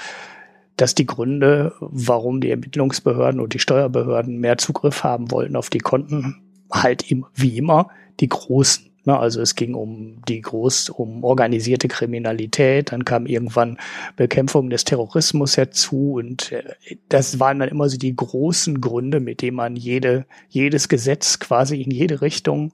dass die Gründe, warum die Ermittlungsbehörden und die Steuerbehörden mehr Zugriff haben wollten auf die Konten, halt im, wie immer die großen Na, also es ging um die groß, um organisierte Kriminalität, dann kam irgendwann Bekämpfung des Terrorismus herzu und äh, das waren dann immer so die großen Gründe, mit denen man jede, jedes Gesetz quasi in jede Richtung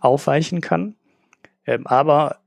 aufweichen kann. Ähm, aber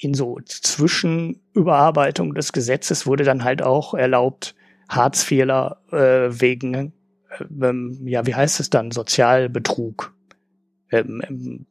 in so Zwischenüberarbeitung des Gesetzes wurde dann halt auch erlaubt, Harzfehler äh, wegen, äh, ähm, ja, wie heißt es dann, Sozialbetrug ähm, ähm,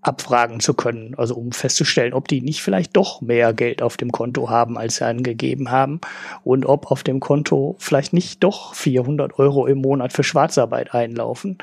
abfragen zu können, also um festzustellen, ob die nicht vielleicht doch mehr Geld auf dem Konto haben, als sie angegeben haben und ob auf dem Konto vielleicht nicht doch 400 Euro im Monat für Schwarzarbeit einlaufen.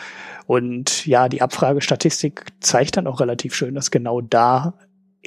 Und ja, die Abfragestatistik zeigt dann auch relativ schön, dass genau da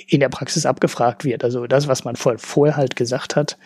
in der Praxis abgefragt wird. Also das, was man vorher halt gesagt hat,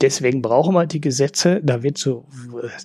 deswegen brauchen wir die Gesetze. Da wird so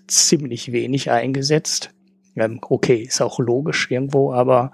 ziemlich wenig eingesetzt. Ähm, okay, ist auch logisch irgendwo, aber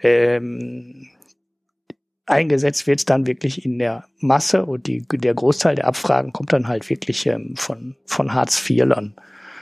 ähm, eingesetzt wird es dann wirklich in der Masse und die, der Großteil der Abfragen kommt dann halt wirklich ähm, von, von Hartz-IVlern.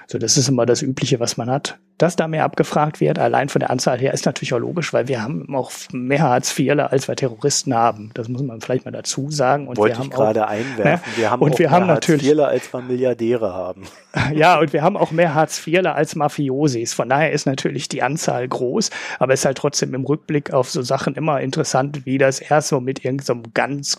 So, das ist immer das Übliche, was man hat dass da mehr abgefragt wird, allein von der Anzahl her, ist natürlich auch logisch, weil wir haben auch mehr hartz als wir Terroristen haben. Das muss man vielleicht mal dazu sagen. Und Wollte wir haben ich gerade auch, einwerfen. Ne? Wir haben und auch wir haben natürlich hartz als wir Milliardäre haben. Ja, und wir haben auch mehr hartz als Mafiosis. Von daher ist natürlich die Anzahl groß, aber es ist halt trotzdem im Rückblick auf so Sachen immer interessant, wie das erst so mit irgendeinem so ganz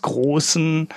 großen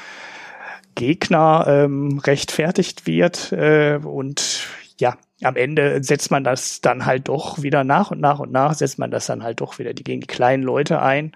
Gegner ähm, rechtfertigt wird äh, und ja, am Ende setzt man das dann halt doch wieder nach und nach und nach, setzt man das dann halt doch wieder gegen die kleinen Leute ein.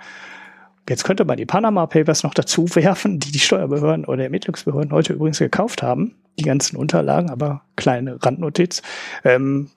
Jetzt könnte man die Panama Papers noch dazu werfen, die die Steuerbehörden oder Ermittlungsbehörden heute übrigens gekauft haben. Die ganzen Unterlagen, aber kleine Randnotiz. Ähm,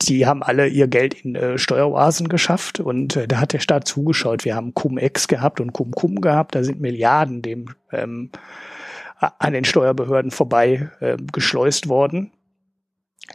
die haben alle ihr Geld in äh, Steueroasen geschafft und äh, da hat der Staat zugeschaut. Wir haben Cum-Ex gehabt und Cum-Cum gehabt. Da sind Milliarden dem ähm, an den Steuerbehörden vorbei äh, geschleust worden.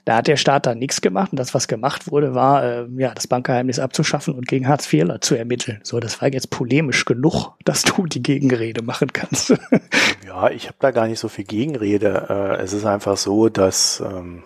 Da hat der Staat dann nichts gemacht und das, was gemacht wurde, war, äh, ja, das Bankgeheimnis abzuschaffen und gegen Hartz IV zu ermitteln. So, das war jetzt polemisch genug, dass du die Gegenrede machen kannst. ja, ich habe da gar nicht so viel Gegenrede. Äh, es ist einfach so, dass ähm,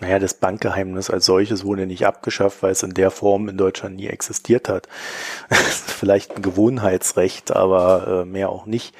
naja, das Bankgeheimnis als solches wurde nicht abgeschafft, weil es in der Form in Deutschland nie existiert hat. Vielleicht ein Gewohnheitsrecht, aber äh, mehr auch nicht.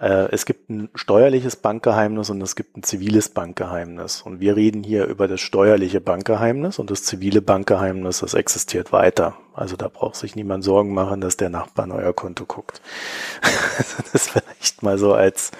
Äh, es gibt ein steuerliches Bankgeheimnis und es gibt ein ziviles Bankgeheimnis. Und wir reden hier über das steuerliche Bankgeheimnis und das zivile Bankgeheimnis, das existiert weiter. Also da braucht sich niemand Sorgen machen, dass der Nachbar in euer Konto guckt. das vielleicht mal so als,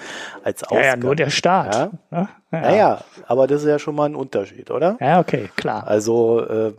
als Ausgang. Ja, ja, nur der Staat. Ja? Ja, ja. Naja, aber das ist ja schon mal ein Unterschied, oder? Ja, okay, klar. Also, äh,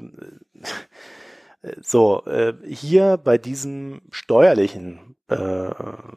so, äh, hier bei diesem steuerlichen äh,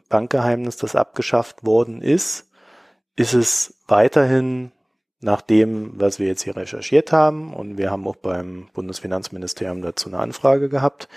Bankgeheimnis, das abgeschafft worden ist, ist es weiterhin nach dem, was wir jetzt hier recherchiert haben, und wir haben auch beim Bundesfinanzministerium dazu eine Anfrage gehabt,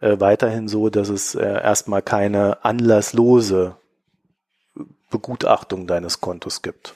äh, weiterhin so, dass es äh, erstmal keine anlasslose Begutachtung deines Kontos gibt.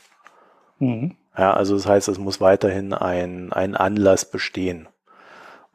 Mhm. Ja, also das heißt, es muss weiterhin ein, ein Anlass bestehen.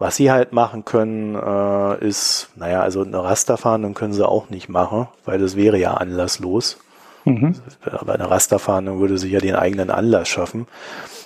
Was sie halt machen können, äh, ist, naja, also eine Rasterfahndung können sie auch nicht machen, weil das wäre ja anlasslos. Mhm. Aber eine Rasterfahndung würde sich ja den eigenen Anlass schaffen.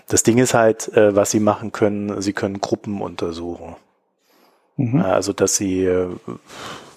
Das Ding ist halt, äh, was sie machen können, sie können Gruppen untersuchen. Mhm. Also, dass sie, äh,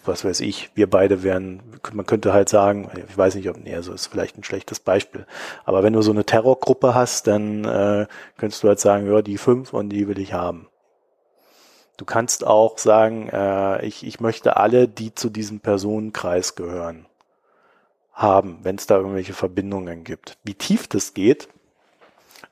was weiß ich, wir beide wären, man könnte halt sagen, ich weiß nicht, ob, nee, also ist vielleicht ein schlechtes Beispiel. Aber wenn du so eine Terrorgruppe hast, dann äh, könntest du halt sagen, ja, die fünf und die will ich haben. Du kannst auch sagen, äh, ich, ich möchte alle, die zu diesem Personenkreis gehören, haben, wenn es da irgendwelche Verbindungen gibt. Wie tief das geht,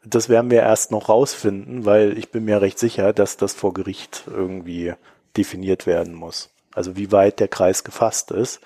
das werden wir erst noch rausfinden, weil ich bin mir recht sicher, dass das vor Gericht irgendwie definiert werden muss. Also wie weit der Kreis gefasst ist,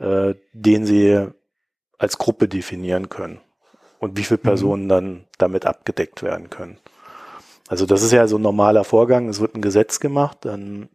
äh, den sie als Gruppe definieren können und wie viele mhm. Personen mhm. dann damit abgedeckt werden können. Also das ist ja so ein normaler Vorgang. Es wird ein Gesetz gemacht, dann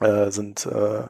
äh, sind äh,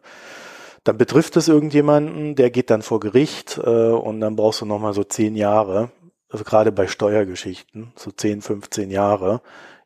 dann betrifft es irgendjemanden, der geht dann vor Gericht äh, und dann brauchst du nochmal so zehn Jahre, also gerade bei Steuergeschichten, so zehn, 15 Jahre,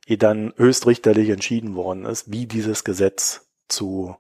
ehe dann höchstrichterlich entschieden worden ist, wie dieses Gesetz zu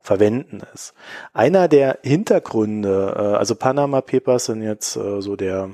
verwenden ist. Einer der Hintergründe, äh, also Panama Papers sind jetzt äh, so der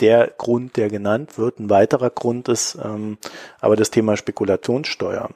der Grund, der genannt wird. Ein weiterer Grund ist ähm, aber das Thema Spekulationssteuer.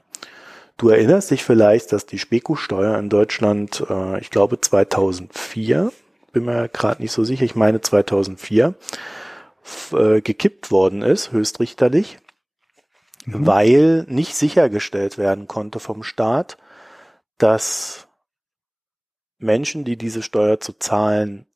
Du erinnerst dich vielleicht, dass die Speku-Steuer in Deutschland, äh, ich glaube 2004, bin mir gerade nicht so sicher, ich meine 2004, äh, gekippt worden ist, höchstrichterlich, mhm. weil nicht sichergestellt werden konnte vom Staat, dass Menschen, die diese Steuer zu zahlen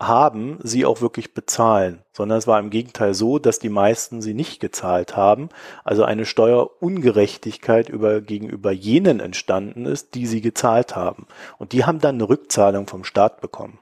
haben, sie auch wirklich bezahlen, sondern es war im Gegenteil so, dass die meisten sie nicht gezahlt haben, also eine Steuerungerechtigkeit über, gegenüber jenen entstanden ist, die sie gezahlt haben. Und die haben dann eine Rückzahlung vom Staat bekommen.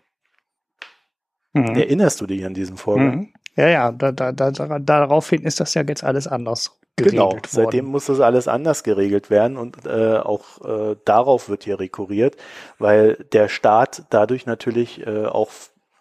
Mhm. Erinnerst du dich an diesen Vorgang? Mhm. Ja, ja, da, da, da, daraufhin ist das ja jetzt alles anders geregelt genau, worden. seitdem muss das alles anders geregelt werden und äh, auch äh, darauf wird hier rekurriert, weil der Staat dadurch natürlich äh, auch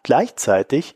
gleichzeitig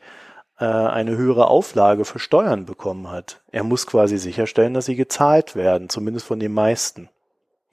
äh, eine höhere Auflage für Steuern bekommen hat. Er muss quasi sicherstellen, dass sie gezahlt werden, zumindest von den meisten.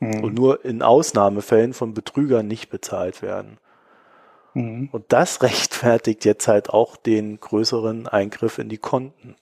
Mhm. Und nur in Ausnahmefällen von Betrügern nicht bezahlt werden. Mhm. Und das rechtfertigt jetzt halt auch den größeren Eingriff in die Konten.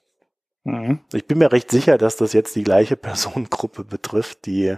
Mhm. Ich bin mir recht sicher, dass das jetzt die gleiche Personengruppe betrifft, die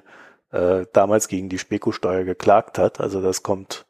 äh, damals gegen die Spekusteuer geklagt hat. Also das kommt,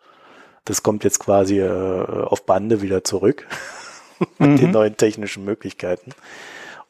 das kommt jetzt quasi äh, auf Bande wieder zurück mit mhm. den neuen technischen Möglichkeiten.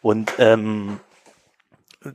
Und ähm,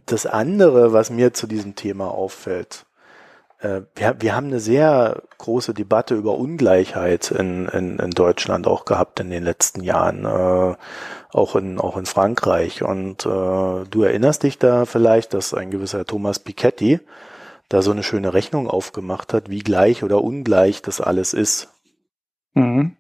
das andere, was mir zu diesem Thema auffällt, äh, wir, wir haben eine sehr große Debatte über Ungleichheit in, in, in Deutschland auch gehabt in den letzten Jahren, äh, auch in auch in Frankreich. Und äh, du erinnerst dich da vielleicht, dass ein gewisser Thomas Piketty da so eine schöne Rechnung aufgemacht hat, wie gleich oder ungleich das alles ist. Mhm.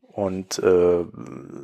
Und äh,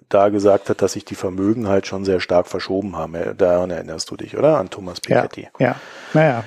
da gesagt hat, dass sich die Vermögen halt schon sehr stark verschoben haben. Daran erinnerst du dich, oder? An Thomas Piketty. Ja, ja. Naja.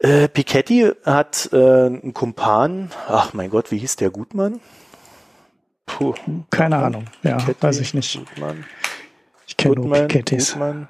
Äh, Piketty hat äh, einen Kumpan, ach mein Gott, wie hieß der Gutmann? Puh. Keine Ahnung, ja, Piketty, weiß ich nicht. Gutmann. Ich kenne nur Pikettys. Gutmann.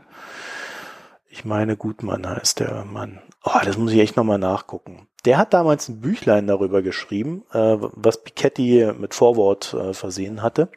Ich meine, Gutmann heißt der Mann. Oh, das muss ich echt nochmal nachgucken. Der hat damals ein Büchlein darüber geschrieben, äh, was Piketty mit Vorwort äh, versehen hatte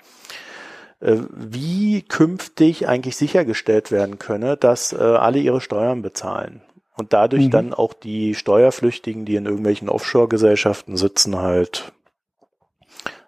äh, wie künftig eigentlich sichergestellt werden könne, dass äh, alle ihre Steuern bezahlen und dadurch mhm. dann auch die Steuerflüchtigen, die in irgendwelchen Offshore-Gesellschaften sitzen, halt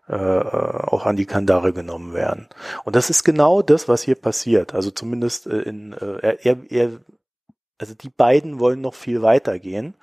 äh, auch an die Kandare genommen werden. Und das ist genau das, was hier passiert. Also zumindest äh, in äh, er, er, also die beiden wollen noch viel weiter gehen.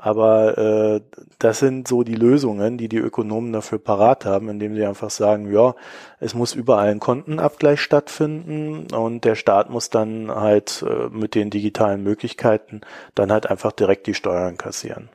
Aber äh, das sind so die Lösungen, die die Ökonomen dafür parat haben, indem sie einfach sagen, ja, es muss überall ein Kontenabgleich stattfinden und der Staat muss dann halt äh, mit den digitalen Möglichkeiten dann halt einfach direkt die Steuern kassieren.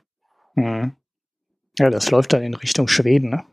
Mhm. Ja, das läuft dann in Richtung Schweden, ne?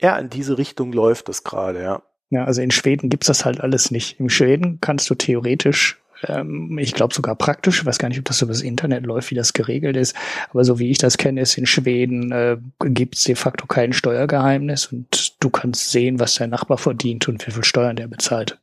Ja, in diese Richtung läuft es gerade, ja. Ja, also in Schweden gibt's das halt alles nicht. In Schweden kannst du theoretisch ähm, ich glaube sogar praktisch, ich weiß gar nicht, ob das über das Internet läuft, wie das geregelt ist, aber so wie ich das kenne, ist in Schweden äh, gibt es de facto kein Steuergeheimnis und du kannst sehen, was dein Nachbar verdient und wie viel Steuern der bezahlt.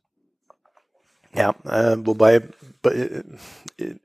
Ja, äh, wobei äh,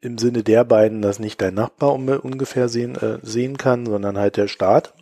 im Sinne der beiden, dass nicht dein Nachbar ungefähr sehen, äh, sehen kann, sondern halt der Staat.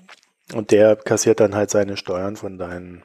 Und der kassiert dann halt seine Steuern von deinen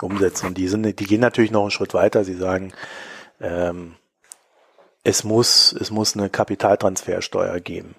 Umsätzen. Die sind, die gehen natürlich noch einen Schritt weiter. Sie sagen, ähm, es muss, es muss eine Kapitaltransfersteuer geben.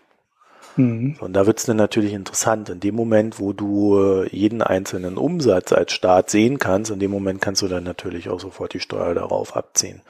Mhm. Und da wird es dann natürlich interessant. In dem Moment, wo du äh, jeden einzelnen Umsatz als Staat sehen kannst, in dem Moment kannst du dann natürlich auch sofort die Steuer darauf abziehen.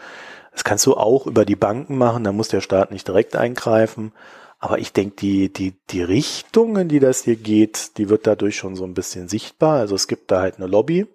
Das kannst du auch über die Banken machen, da muss der Staat nicht direkt eingreifen. Aber ich denke, die, die, die Richtung, in die das hier geht, die wird dadurch schon so ein bisschen sichtbar. Also es gibt da halt eine Lobby,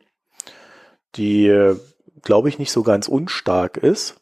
die, äh, glaube ich, nicht so ganz unstark ist.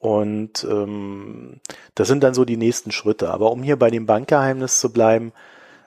Und ähm, das sind dann so die nächsten Schritte. Aber um hier bei dem Bankgeheimnis zu bleiben,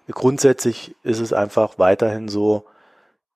grundsätzlich ist es einfach weiterhin so,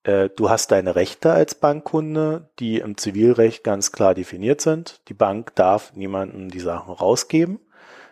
äh, du hast deine Rechte als Bankkunde, die im Zivilrecht ganz klar definiert sind. Die Bank darf niemanden die Sachen rausgeben.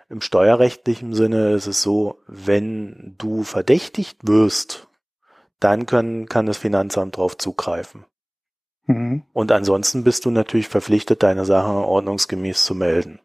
Im steuerrechtlichen Sinne ist es so, wenn du verdächtigt wirst, dann können, kann das Finanzamt darauf zugreifen. Mhm. Und ansonsten bist du natürlich verpflichtet, deine Sachen ordnungsgemäß zu melden.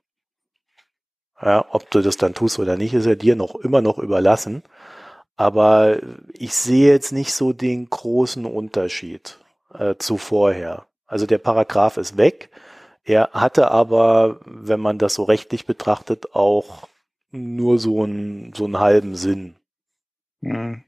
Ja, ob du das dann tust oder nicht, ist ja dir noch immer noch überlassen. Aber ich sehe jetzt nicht so den großen Unterschied äh, zu vorher. Also der Paragraph ist weg. Er hatte aber, wenn man das so rechtlich betrachtet, auch nur so einen, so einen halben Sinn. Mhm.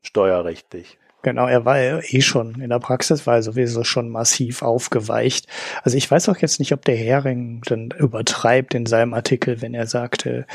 Steuerrechtlich. Genau, er war eh schon in der Praxis, war er sowieso schon massiv aufgeweicht. Also ich weiß auch jetzt nicht, ob der Hering dann übertreibt in seinem Artikel, wenn er sagte,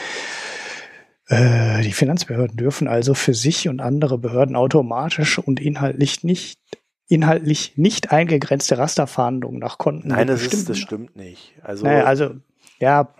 äh, die Finanzbehörden dürfen also für sich und andere Behörden automatisch und inhaltlich nicht inhaltlich nicht eingegrenzte Rasterfahndungen nach Konten. Nein, das, ist, das stimmt nicht. Also, naja, also ja,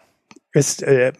ist äh,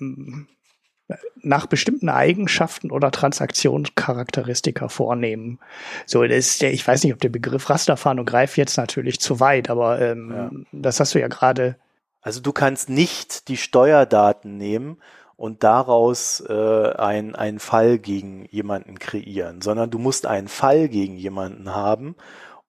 nach bestimmten Eigenschaften oder Transaktionscharakteristika vornehmen. So, das ist der, ich weiß nicht, ob der Begriff Rasterfahndung greift jetzt natürlich zu weit, aber ähm, ja. das hast du ja gerade. Also du kannst nicht die Steuerdaten nehmen und daraus äh, ein, einen Fall gegen jemanden kreieren, sondern du musst einen Fall gegen jemanden haben,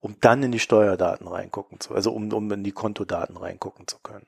um dann in die Steuerdaten reingucken zu, also um, um in die Kontodaten reingucken zu können.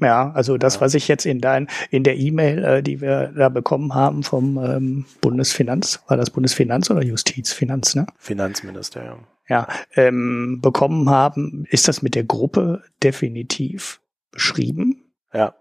Ja, also das, ja. was ich jetzt in dein, in der E-Mail, äh, die wir da bekommen haben vom ähm, Bundesfinanz, war das Bundesfinanz oder Justizfinanz, ne? Finanzministerium. Ja, ähm, bekommen haben, ist das mit der Gruppe definitiv beschrieben. Ja.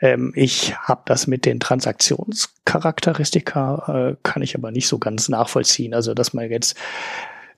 Ähm, ich habe das mit den Transaktionscharakteristika, äh, kann ich aber nicht so ganz nachvollziehen. Also, dass man jetzt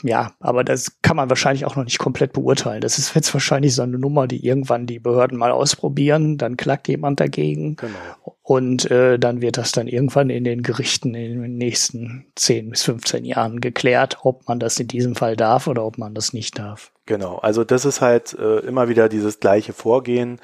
ja, aber das kann man wahrscheinlich auch noch nicht komplett beurteilen. Das ist jetzt wahrscheinlich so eine Nummer, die irgendwann die Behörden mal ausprobieren, dann klagt jemand dagegen genau. und äh, dann wird das dann irgendwann in den Gerichten in den nächsten 10 bis 15 Jahren geklärt, ob man das in diesem Fall darf oder ob man das nicht darf. Genau, also das ist halt äh, immer wieder dieses gleiche Vorgehen.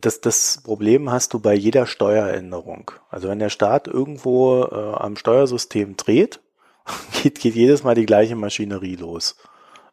Das, das Problem hast du bei jeder Steueränderung. Also wenn der Staat irgendwo äh, am Steuersystem dreht, geht, geht jedes Mal die gleiche Maschinerie los.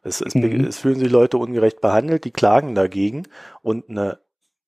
Es, es, mhm. es fühlen sich Leute ungerecht behandelt, die klagen dagegen und eine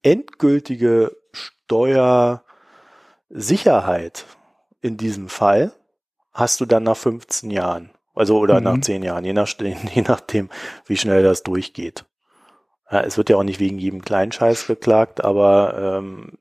endgültige Steuersicherheit in diesem Fall hast du dann nach 15 Jahren. Also oder mhm. nach 10 Jahren, je, nach, je nachdem, wie schnell das durchgeht. Ja, es wird ja auch nicht wegen jedem Kleinscheiß geklagt, aber ähm,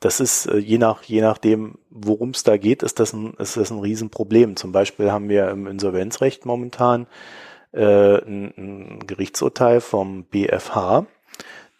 das ist äh, je nach je nachdem, worum es da geht, ist das ein ist das ein Riesenproblem. Zum Beispiel haben wir im Insolvenzrecht momentan äh, ein, ein Gerichtsurteil vom BFH,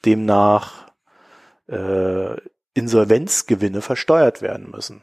demnach äh, Insolvenzgewinne versteuert werden müssen.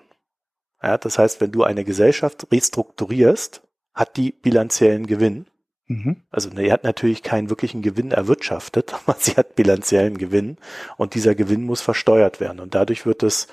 Ja, das heißt, wenn du eine Gesellschaft restrukturierst, hat die bilanziellen Gewinn Mhm. Also ne, er hat natürlich keinen wirklichen Gewinn erwirtschaftet, aber sie hat bilanziellen Gewinn und dieser Gewinn muss versteuert werden und dadurch wird es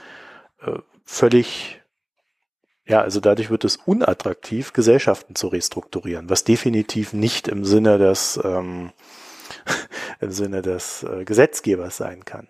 äh, völlig, ja, also dadurch wird es unattraktiv, Gesellschaften zu restrukturieren, was definitiv nicht im Sinne des ähm, im Sinne des äh, Gesetzgebers sein kann.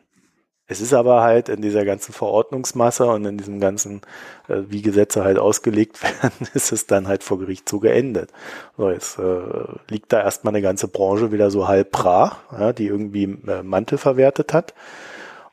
Es ist aber halt in dieser ganzen Verordnungsmasse und in diesem ganzen, äh, wie Gesetze halt ausgelegt werden, ist es dann halt vor Gericht so geendet. So, jetzt äh, liegt da erstmal eine ganze Branche wieder so halb brach, ja, die irgendwie äh, Mantel verwertet hat.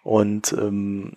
Und ähm,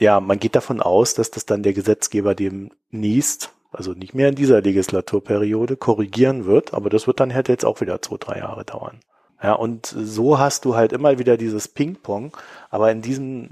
ja, man geht davon aus, dass das dann der Gesetzgeber demnächst, also nicht mehr in dieser Legislaturperiode, korrigieren wird, aber das wird dann halt jetzt auch wieder zwei, drei Jahre dauern. Ja, und so hast du halt immer wieder dieses Ping-Pong. Aber in diesem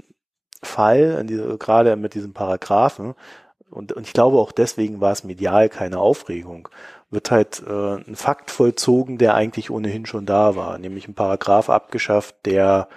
Fall, in diese, gerade mit diesem Paragraphen, und, und ich glaube auch deswegen war es medial keine Aufregung, wird halt äh, ein Fakt vollzogen, der eigentlich ohnehin schon da war, nämlich ein Paragraph abgeschafft, der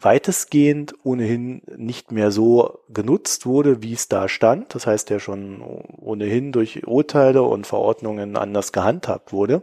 weitestgehend ohnehin nicht mehr so genutzt wurde, wie es da stand. Das heißt, der schon ohnehin durch Urteile und Verordnungen anders gehandhabt wurde.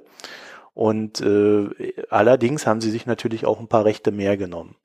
Und äh, allerdings haben sie sich natürlich auch ein paar Rechte mehr genommen.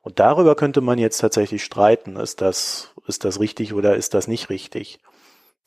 Und darüber könnte man jetzt tatsächlich streiten. Ist das, ist das richtig oder ist das nicht richtig?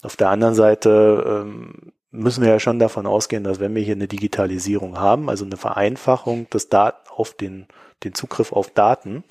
Auf der anderen Seite ähm, müssen wir ja schon davon ausgehen, dass wenn wir hier eine Digitalisierung haben, also eine Vereinfachung des Daten auf den, den Zugriff auf Daten,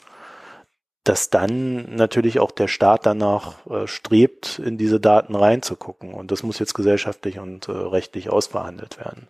dass dann natürlich auch der Staat danach äh, strebt, in diese Daten reinzugucken. Und das muss jetzt gesellschaftlich und äh, rechtlich ausverhandelt werden.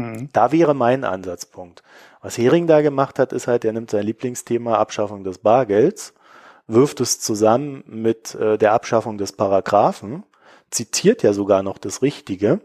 Mhm. Da wäre mein Ansatzpunkt. Was Hering da gemacht hat, ist halt, er nimmt sein Lieblingsthema Abschaffung des Bargelds, wirft es zusammen mit äh, der Abschaffung des Paragraphen, zitiert ja sogar noch das Richtige,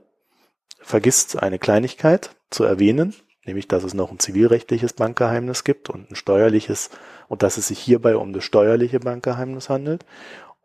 vergisst eine Kleinigkeit zu erwähnen, nämlich dass es noch ein zivilrechtliches Bankgeheimnis gibt und ein steuerliches und dass es sich hierbei um das steuerliche Bankgeheimnis handelt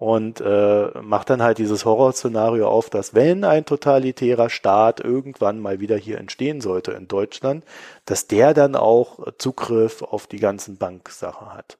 und äh, macht dann halt dieses Horrorszenario auf, dass wenn ein totalitärer Staat irgendwann mal wieder hier entstehen sollte in Deutschland, dass der dann auch Zugriff auf die ganzen Banksachen hat.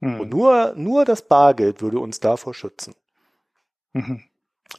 Hm. Und nur, nur das Bargeld würde uns davor schützen. Mhm.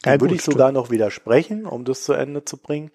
Ja, würde ich sogar noch widersprechen, um das zu Ende zu bringen,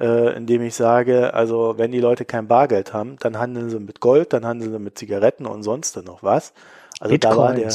äh, indem ich sage, also wenn die Leute kein Bargeld haben, dann handeln sie mit Gold, dann handeln sie mit Zigaretten und sonst noch was. Also Bitcoins. da war der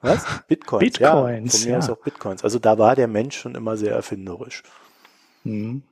was? Bitcoins. Bitcoins. Ja, von mir ja. aus auch Bitcoins. Also da war der Mensch schon immer sehr erfinderisch. Mhm.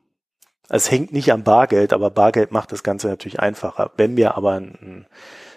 Es hängt nicht am Bargeld, aber Bargeld macht das Ganze natürlich einfacher. Wenn wir aber einen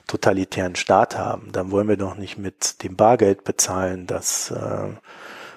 totalitären Staat haben, dann wollen wir doch nicht mit dem Bargeld bezahlen, das äh,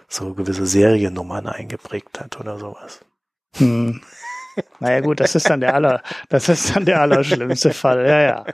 so gewisse Seriennummern eingeprägt hat oder sowas. Hm. Naja gut, das ist dann der aller, das ist dann der allerschlimmste Fall, ja, ja.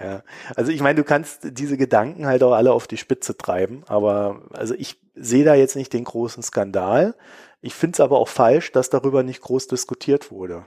Ja, also ich meine, du kannst diese Gedanken halt auch alle auf die Spitze treiben, aber also ich sehe da jetzt nicht den großen Skandal. Ich finde es aber auch falsch, dass darüber nicht groß diskutiert wurde.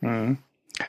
Mhm.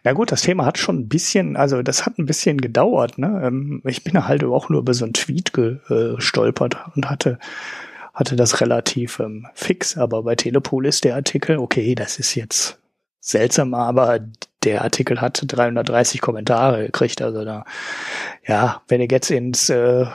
Na gut, das Thema hat schon ein bisschen, also das hat ein bisschen gedauert. Ne? Ähm, ich bin halt auch nur über so einen Tweet gestolpert und hatte hatte das relativ ähm, fix, aber bei Telepool ist der Artikel, okay, das ist jetzt seltsam, aber der Artikel hat 330 Kommentare gekriegt, also da, ja, wenn ihr jetzt ins äh,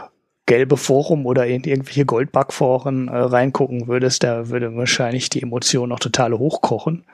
gelbe Forum oder in irgendwelche Goldbug-Foren äh, reingucken würdest, da würde wahrscheinlich die Emotion noch total hochkochen.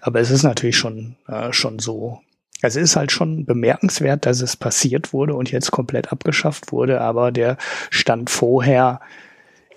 Aber es ist natürlich schon, äh, schon so. Also es ist halt schon bemerkenswert, dass es passiert wurde und jetzt komplett abgeschafft wurde, aber der Stand vorher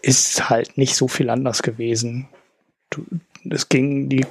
ist halt nicht so viel anders gewesen. Es ging, die,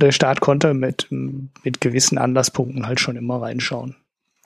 der Staat konnte mit, mit gewissen Anderspunkten halt schon immer reinschauen.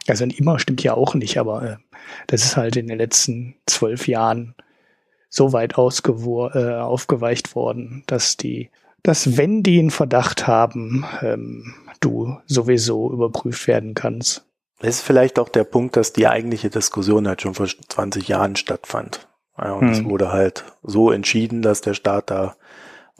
Also immer stimmt ja auch nicht, aber äh, das ist halt in den letzten zwölf Jahren so weit äh, aufgeweicht worden, dass die, dass wenn die einen Verdacht haben, ähm, du sowieso überprüft werden kannst. Das ist vielleicht auch der Punkt, dass die eigentliche Diskussion halt schon vor 20 Jahren stattfand. Ja, und hm. es wurde halt so entschieden, dass der Staat da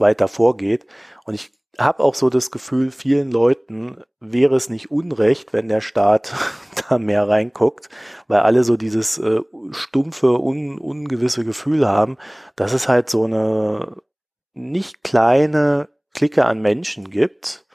weiter vorgeht. Und ich habe auch so das Gefühl, vielen Leuten wäre es nicht unrecht, wenn der Staat da mehr reinguckt, weil alle so dieses äh, stumpfe, un, ungewisse Gefühl haben, dass es halt so eine nicht kleine Clique an Menschen gibt,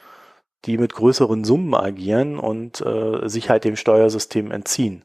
die mit größeren Summen agieren und äh, sich halt dem Steuersystem entziehen.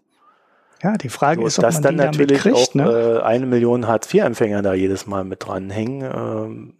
Ja, die Frage so, ist, ob dass man dann natürlich kriegt, auch ne? äh, eine Million Hartz-IV-Empfänger da jedes Mal mit dranhängen. Ähm,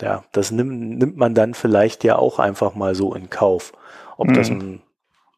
ja, das nimmt, nimmt man dann vielleicht ja auch einfach mal so in Kauf. Ob mhm. das ein,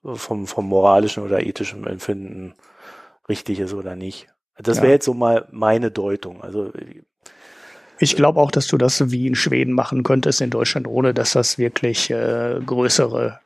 vom, vom moralischen oder ethischen Empfinden richtig ist oder nicht. Das wäre ja. jetzt so mal meine Deutung. Also ich glaube auch, dass du das wie in Schweden machen könntest in Deutschland, ohne dass das wirklich äh, größere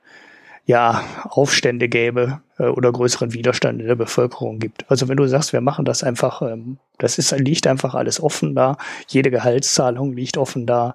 ja, Aufstände gäbe äh, oder größeren Widerstand in der Bevölkerung gibt. Also wenn du sagst, wir machen das einfach, ähm, das ist, liegt einfach alles offen da, jede Gehaltszahlung liegt offen da.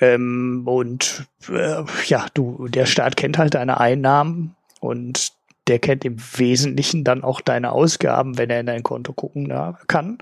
Ähm, und äh, ja, du, der Staat kennt halt deine Einnahmen und der kennt im Wesentlichen dann auch deine Ausgaben, wenn er in dein Konto gucken ja, kann.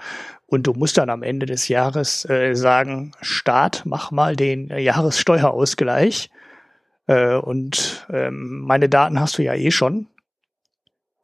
Und du musst dann am Ende des Jahres äh, sagen, Staat, mach mal den äh, Jahressteuerausgleich äh, und ähm, meine Daten hast du ja eh schon.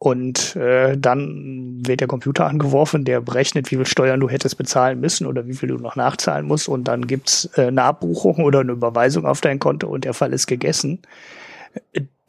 Und äh, dann wird der Computer angeworfen, der berechnet, wie viel Steuern du hättest bezahlen müssen oder wie viel du noch nachzahlen musst. Und dann gibt's äh, eine Abbuchung oder eine Überweisung auf dein Konto und der Fall ist gegessen.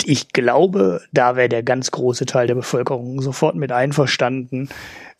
Ich glaube, da wäre der ganz große Teil der Bevölkerung sofort mit einverstanden,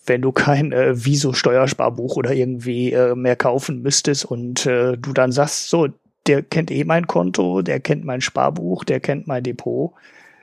wenn du kein äh, Viso-Steuersparbuch oder irgendwie äh, mehr kaufen müsstest und äh, du dann sagst, so, der kennt eh mein Konto, der kennt mein Sparbuch, der kennt mein Depot.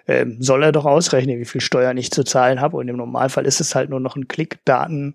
Ähm, soll er doch ausrechnen, wie viel Steuern ich zu zahlen habe. Und im Normalfall ist es halt nur noch ein Klick, Daten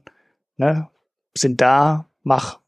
ne, sind da, mach.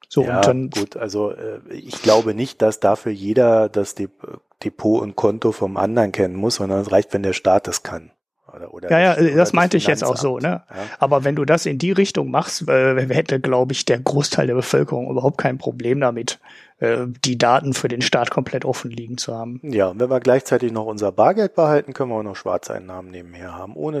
So, ja, und dann gut, also äh, ich glaube nicht, dass dafür jeder das Depot und Konto vom anderen kennen muss, sondern es reicht, wenn der Staat das kann. Oder, oder ja, ja, das meinte ich jetzt auch so. Ne? Ja. Aber wenn du das in die Richtung machst, äh, hätte, glaube ich, der Großteil der Bevölkerung überhaupt kein Problem damit, äh, die Daten für den Staat komplett offen liegen zu haben. Ja, und wenn wir gleichzeitig noch unser Bargeld behalten, können wir auch noch Schwarzeinnahmen nebenher haben, ohne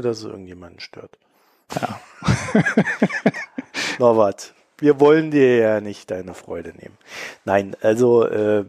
dass es irgendjemanden stört. Ja. Norbert, wir wollen dir ja nicht deine Freude nehmen. Nein, also äh,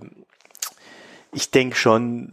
ich denke schon,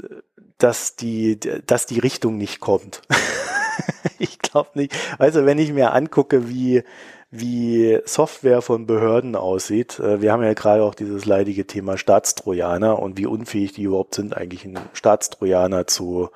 dass die, dass die Richtung nicht kommt. ich glaube nicht. Also wenn ich mir angucke, wie wie Software von Behörden aussieht. Äh, wir haben ja gerade auch dieses leidige Thema Staatstrojaner und wie unfähig die überhaupt sind, eigentlich einen Staatstrojaner zu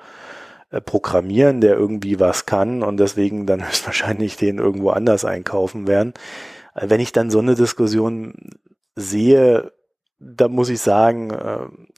äh, programmieren, der irgendwie was kann und deswegen dann höchstwahrscheinlich den irgendwo anders einkaufen werden. Äh, wenn ich dann so eine Diskussion sehe, da muss ich sagen,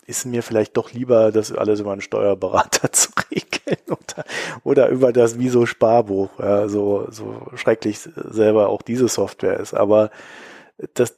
ist mir vielleicht doch lieber, das alles über einen Steuerberater zu regeln oder, oder über das Wieso Sparbuch, ja, so, so schrecklich selber auch diese Software ist. Aber das,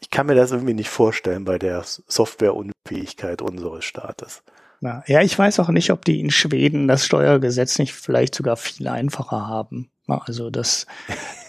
ich kann mir das irgendwie nicht vorstellen bei der Softwareunfähigkeit unseres Staates. Ja, ich weiß auch nicht, ob die in Schweden das Steuergesetz nicht vielleicht sogar viel einfacher haben. Also das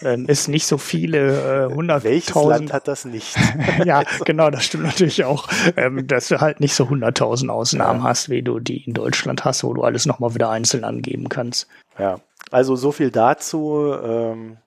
äh, ist nicht so viele äh, hunderttausend. Welches Land hat das nicht? ja, genau, das stimmt natürlich auch, ähm, dass du halt nicht so hunderttausend Ausnahmen ja. hast, wie du die in Deutschland hast, wo du alles nochmal wieder einzeln angeben kannst. Ja, also so viel dazu. Ähm,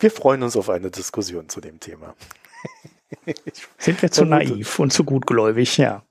wir freuen uns auf eine Diskussion zu dem Thema. Sind wir zu naiv und zu gutgläubig, ja.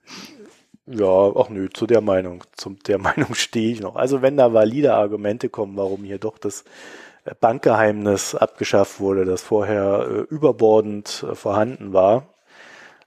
Ja, auch nö, zu der Meinung, zum der Meinung stehe ich noch. Also wenn da valide Argumente kommen, warum hier doch das äh, Bankgeheimnis abgeschafft wurde, das vorher äh, überbordend äh, vorhanden war,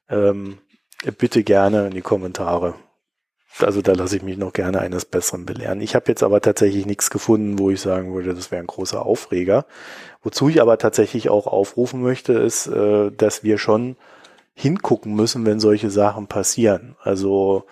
ähm, bitte gerne in die Kommentare. Also da lasse ich mich noch gerne eines Besseren belehren. Ich habe jetzt aber tatsächlich nichts gefunden, wo ich sagen würde, das wäre ein großer Aufreger. Wozu ich aber tatsächlich auch aufrufen möchte, ist, äh, dass wir schon hingucken müssen, wenn solche Sachen passieren. Also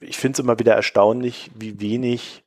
ich finde es immer wieder erstaunlich, wie wenig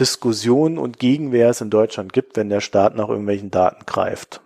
Diskussion und Gegenwehr es in Deutschland gibt, wenn der Staat nach irgendwelchen Daten greift.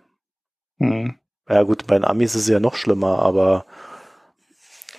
Mhm. Ja gut, bei den Amis ist es ja noch schlimmer, aber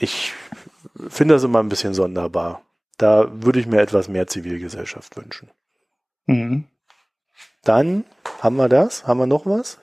ich finde das immer ein bisschen sonderbar. Da würde ich mir etwas mehr Zivilgesellschaft wünschen. Mhm. Dann haben wir das. Haben wir noch was?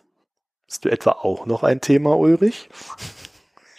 Hast du etwa auch noch ein Thema, Ulrich?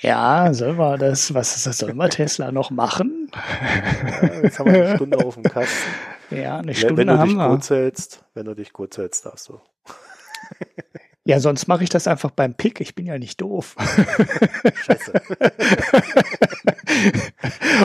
Ja, soll man das, was soll man Tesla noch machen? Ja, jetzt haben wir eine Stunde auf dem Kasten. Ja, eine Stunde wenn, wenn du haben dich wir. kurz hältst, wenn du dich kurz hältst, darfst du. Ja, sonst mache ich das einfach beim Pick. Ich bin ja nicht doof. Scheiße.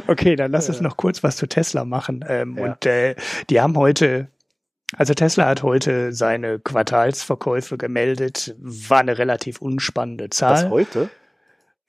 okay, dann lass uns noch kurz was zu Tesla machen. Ähm, ja. Und äh, die haben heute also Tesla hat heute seine Quartalsverkäufe gemeldet, war eine relativ unspannende Zahl. Was heute?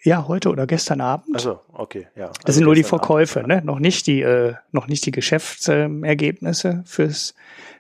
Ja, heute oder gestern Abend. Also okay, ja. Also das sind nur die Verkäufe, Abend, ja. ne? Noch nicht die, äh, noch nicht die Geschäftsergebnisse äh, fürs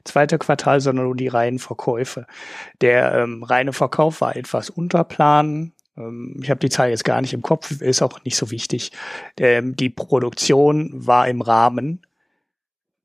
zweite Quartal, sondern nur die reinen Verkäufe. Der ähm, reine Verkauf war etwas unter Plan. Ähm, ich habe die Zahl jetzt gar nicht im Kopf, ist auch nicht so wichtig. Ähm, die Produktion war im Rahmen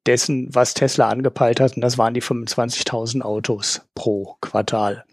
dessen, was Tesla angepeilt hat, und das waren die 25.000 Autos pro Quartal.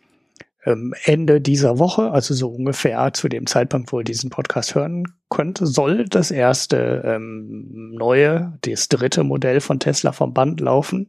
Ähm, Ende dieser Woche, also so ungefähr zu dem Zeitpunkt, wo ihr diesen Podcast hören könnt, soll das erste ähm, neue, das dritte Modell von Tesla vom Band laufen,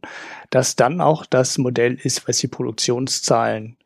das dann auch das Modell ist, was die Produktionszahlen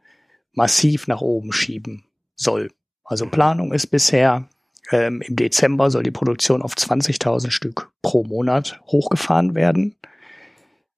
massiv nach oben schieben soll. Also Planung ist bisher ähm, Im Dezember soll die Produktion auf 20.000 Stück pro Monat hochgefahren werden.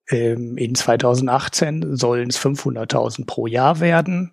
Ähm, in 2018 sollen es 500.000 pro Jahr werden.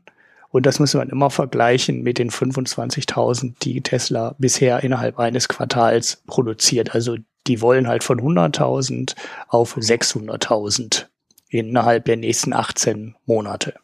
Und das muss man immer vergleichen mit den 25.000, die Tesla bisher innerhalb eines Quartals produziert. Also die wollen halt von 100.000 auf 600.000 innerhalb der nächsten 18 Monate.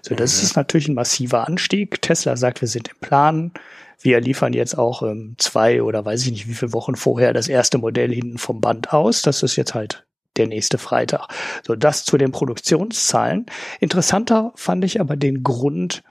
So, das mhm. ist natürlich ein massiver Anstieg. Tesla sagt, wir sind im Plan. Wir liefern jetzt auch ähm, zwei oder weiß ich nicht wie viele Wochen vorher das erste Modell hinten vom Band aus. Das ist jetzt halt der nächste Freitag. So, das zu den Produktionszahlen. Interessanter fand ich aber den Grund,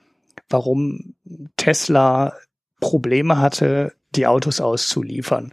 warum Tesla Probleme hatte, die Autos auszuliefern.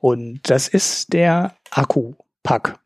Und das ist der Akkupack.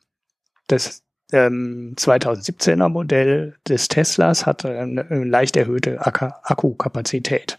Das ähm, 2017er Modell des Teslas hat eine, eine leicht erhöhte Akkukapazität.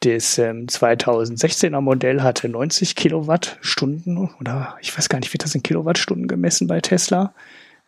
Das ähm, 2016er Modell hatte 90 Kilowattstunden oder ich weiß gar nicht, wird das in Kilowattstunden gemessen bei Tesla?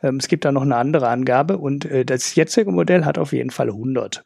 Ähm, es gibt da noch eine andere Angabe und äh, das jetzige Modell hat auf jeden Fall 100.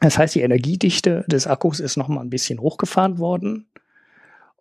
Das heißt, die Energiedichte des Akkus ist noch mal ein bisschen hochgefahren worden.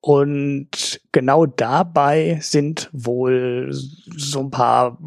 Und genau dabei sind wohl so ein paar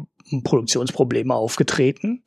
Produktionsprobleme aufgetreten,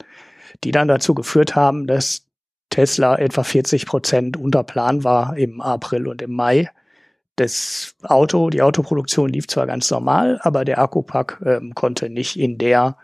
die dann dazu geführt haben, dass Tesla etwa 40 Prozent unter Plan war im April und im Mai. Das Auto, die Autoproduktion lief zwar ganz normal, aber der Akkupack ähm, konnte nicht in der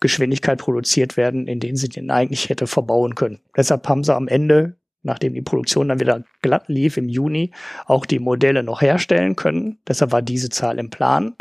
Geschwindigkeit produziert werden, in denen sie den eigentlich hätte verbauen können. Deshalb haben sie am Ende, nachdem die Produktion dann wieder glatt lief im Juni, auch die Modelle noch herstellen können. Deshalb war diese Zahl im Plan.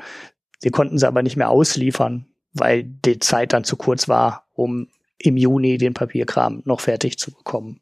Sie konnten sie aber nicht mehr ausliefern, weil die Zeit dann zu kurz war, um im Juni den Papierkram noch fertig zu bekommen.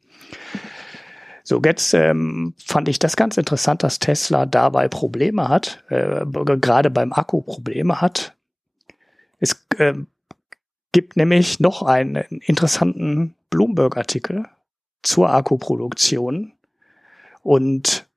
So, jetzt ähm, fand ich das ganz interessant, dass Tesla dabei Probleme hat, äh, gerade beim Akku Probleme hat. Es äh, gibt nämlich noch einen interessanten Bloomberg-Artikel zur Akkuproduktion und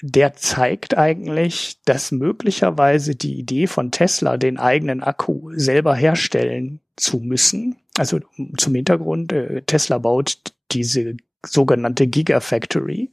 der zeigt eigentlich, dass möglicherweise die Idee von Tesla, den eigenen Akku selber herstellen zu müssen, also zum Hintergrund, äh, Tesla baut diese sogenannte Gigafactory,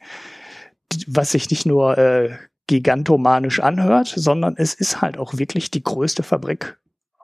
was sich nicht nur äh, gigantomanisch anhört, sondern es ist halt auch wirklich die größte Fabrik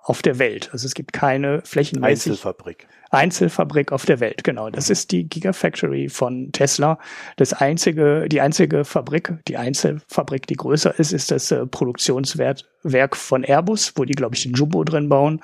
auf der Welt. Also es gibt keine flächenmäßig Einzelfabrik. Einzelfabrik auf der Welt, genau. Das ist die Gigafactory von Tesla. Das einzige, die einzige Fabrik, die Einzelfabrik, die größer ist, ist das äh, Produktionswerk von Airbus, wo die, glaube ich, den Jumbo drin bauen.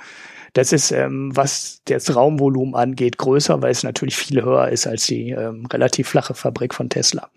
Das ist, ähm, was das Raumvolumen angeht, größer, weil es natürlich viel höher ist als die ähm, relativ flache Fabrik von Tesla.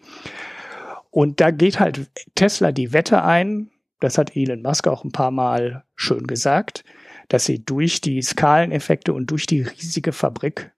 Und da geht halt Tesla die Wette ein, das hat Elon Musk auch ein paar Mal schön gesagt, dass sie durch die Skaleneffekte und durch die riesige Fabrik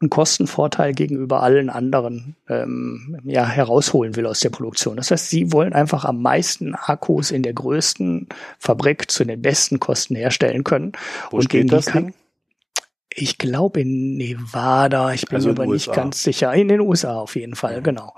einen Kostenvorteil gegenüber allen anderen ähm, ja, herausholen will aus der Produktion. Das heißt, sie wollen einfach am meisten Akkus in der größten Fabrik zu den besten Kosten herstellen können. Wo und gegen das kann? Ich glaube in Nevada, ich bin also mir aber nicht ganz sicher. In den USA auf jeden Fall, mhm. genau.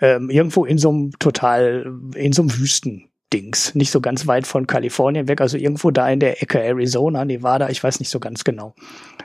Ähm, irgendwo in so einem total, in so einem Wüsten. Dings, nicht so ganz weit von Kalifornien weg, also irgendwo da in der Ecke Arizona, Nevada, ich weiß nicht so ganz genau.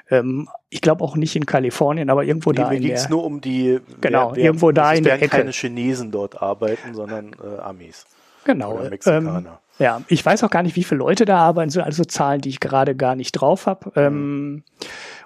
Ähm, ich glaube auch nicht in Kalifornien, aber irgendwo nee, da in der. nur um die. Genau, wer, irgendwo da in der Ecke. keine Chinesen dort arbeiten, sondern äh, Amis. Genau. Oder Mexikaner. Ähm, ja, ich weiß auch gar nicht, wie viele Leute da arbeiten, so also Zahlen, die ich gerade gar nicht drauf habe. Ähm,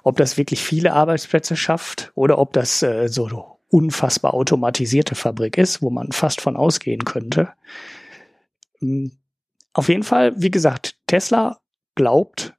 ob das wirklich viele Arbeitsplätze schafft oder ob das äh, so unfassbar automatisierte Fabrik ist, wo man fast von ausgehen könnte. Hm, auf jeden Fall, wie gesagt, Tesla glaubt,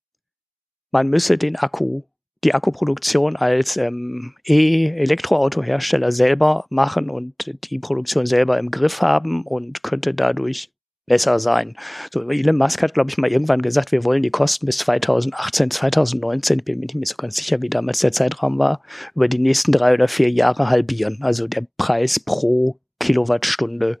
man müsse den Akku, die Akkuproduktion als ähm, E-Elektroautohersteller selber machen und die Produktion selber im Griff haben und könnte dadurch besser sein. So, Elon Musk hat, glaube ich, mal irgendwann gesagt, wir wollen die Kosten bis 2018, 2019, bin mir nicht mehr so ganz sicher, wie damals der Zeitraum war, über die nächsten drei oder vier Jahre halbieren. Also der Preis pro Kilowattstunde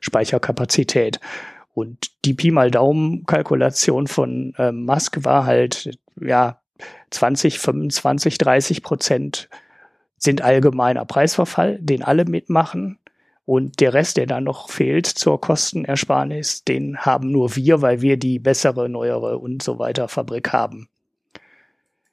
Speicherkapazität. Und die Pi mal Daumen-Kalkulation von äh, Musk war halt, ja, 20, 25, 30 Prozent sind allgemeiner Preisverfall, den alle mitmachen. Und der Rest, der dann noch fehlt zur Kostenersparnis, den haben nur wir, weil wir die bessere, neuere und so weiter Fabrik haben.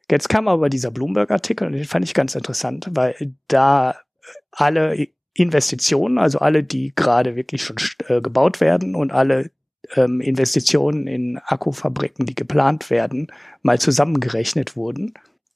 Jetzt kam aber dieser Bloomberg-Artikel und den fand ich ganz interessant, weil da alle Investitionen, also alle, die gerade wirklich schon äh, gebaut werden und alle ähm, Investitionen in Akkufabriken, die geplant werden, mal zusammengerechnet wurden.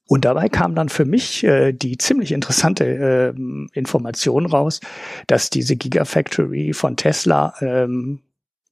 Und dabei kam dann für mich äh, die ziemlich interessante äh, Information raus, dass diese Gigafactory von Tesla ähm,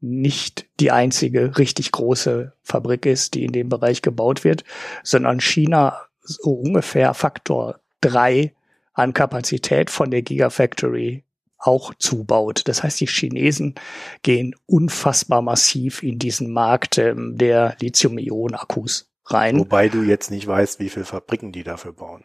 nicht die einzige richtig große Fabrik ist, die in dem Bereich gebaut wird, sondern China so ungefähr Faktor drei an Kapazität von der Gigafactory auch zubaut. Das heißt, die Chinesen gehen unfassbar massiv in diesen Markt ähm, der Lithium-Ionen-Akkus rein. Wobei du jetzt nicht weißt, wie viele Fabriken die dafür bauen.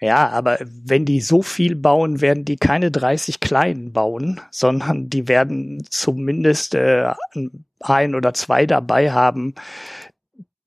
Ja, aber wenn die so viel bauen, werden die keine 30 kleinen bauen, sondern die werden zumindest äh, ein oder zwei dabei haben,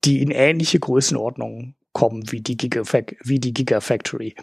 die in ähnliche Größenordnungen kommen wie die, Gigafac wie die Gigafactory.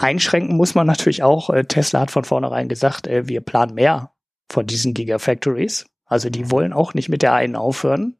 Einschränken muss man natürlich auch. Äh, Tesla hat von vornherein gesagt, äh, wir planen mehr von diesen Gigafactories. Also die wollen auch nicht mit der einen aufhören.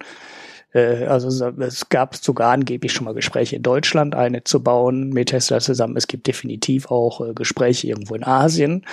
Äh, also es gab sogar angeblich schon mal Gespräche in Deutschland, eine zu bauen mit Tesla zusammen. Es gibt definitiv auch Gespräche irgendwo in Asien.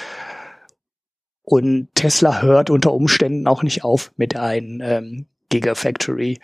Und Tesla hört unter Umständen auch nicht auf mit der einen ähm, Gigafactory.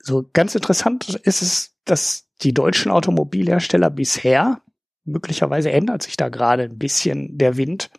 So ganz interessant ist es, dass die deutschen Automobilhersteller bisher möglicherweise ändert sich da gerade ein bisschen der Wind,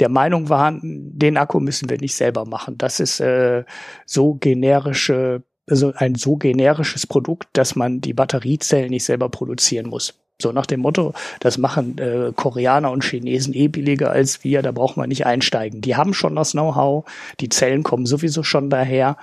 der Meinung waren, den Akku müssen wir nicht selber machen. Das ist äh, so generische, also ein so generisches Produkt, dass man die Batteriezellen nicht selber produzieren muss. So nach dem Motto, das machen äh, Koreaner und Chinesen eh billiger als wir, da braucht man nicht einsteigen. Die haben schon das Know-how, die Zellen kommen sowieso schon daher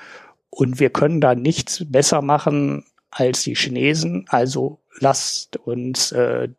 und wir können da nichts besser machen als die Chinesen. Also lasst uns äh,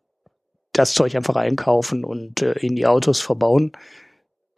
das Zeug einfach einkaufen und äh, in die Autos verbauen.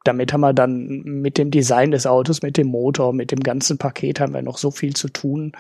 Damit haben wir dann mit dem Design des Autos, mit dem Motor, mit dem ganzen Paket haben wir noch so viel zu tun,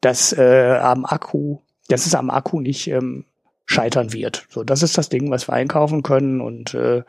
dass äh, am Akku, dass es am Akku nicht ähm, scheitern wird. So, das ist das Ding, was wir einkaufen können und äh,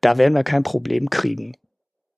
da werden wir kein Problem kriegen.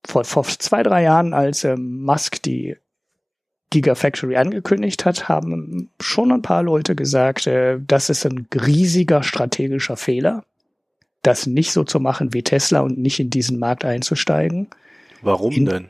Vor, vor zwei, drei Jahren, als ähm, Musk die Gigafactory angekündigt hat, haben schon ein paar Leute gesagt, äh, das ist ein riesiger strategischer Fehler, das nicht so zu machen wie Tesla und nicht in diesen Markt einzusteigen. Warum in, denn?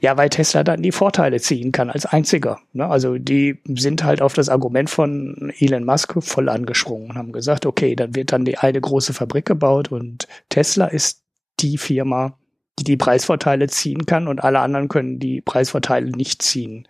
Ja, weil Tesla dann die Vorteile ziehen kann als einziger. Ne? Also die sind halt auf das Argument von Elon Musk voll angesprungen und haben gesagt, okay, dann wird dann die eine große Fabrik gebaut und Tesla ist die Firma, die die Preisvorteile ziehen kann und alle anderen können die Preisvorteile nicht ziehen.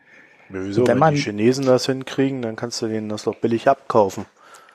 wieso? Wenn, Wenn die Chinesen das hinkriegen, dann kannst du denen das doch billig abkaufen.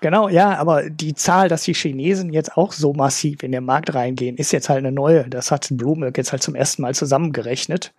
Genau, ja, aber die Zahl, dass die Chinesen jetzt auch so massiv in den Markt reingehen, ist jetzt halt eine neue. Das hat Bloomberg jetzt halt zum ersten Mal zusammengerechnet.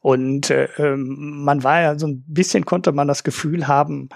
Und äh, ähm, man war ja so ein bisschen, konnte man das Gefühl haben,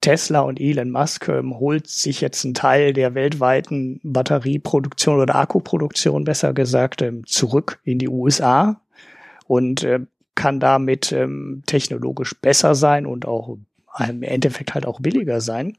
Tesla und Elon Musk ähm, holt sich jetzt einen Teil der weltweiten Batterieproduktion oder Akkuproduktion, besser gesagt, ähm, zurück in die USA und äh, kann damit ähm, technologisch besser sein und auch im Endeffekt halt auch billiger sein.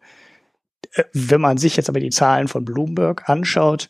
Äh, wenn man sich jetzt aber die Zahlen von Bloomberg anschaut,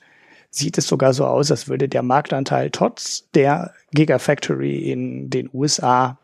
sieht es sogar so aus, als würde der Marktanteil trotz der Gigafactory in den USA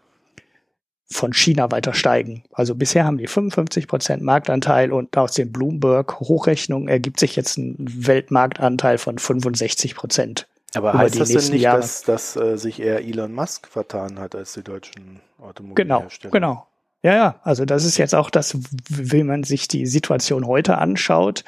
von China weiter steigen. Also bisher haben die 55 Prozent Marktanteil und aus den Bloomberg Hochrechnungen ergibt sich jetzt ein Weltmarktanteil von 65 Prozent. Aber heißt das denn nicht, Jahre. dass, dass äh, sich eher Elon Musk vertan hat als die deutschen Automobilhersteller? Genau, genau. Ja, ja, also das ist jetzt auch das, wenn man sich die Situation heute anschaut,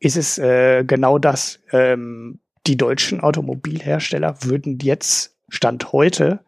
ist es äh, genau das. Ähm, die deutschen Automobilhersteller würden jetzt, Stand heute,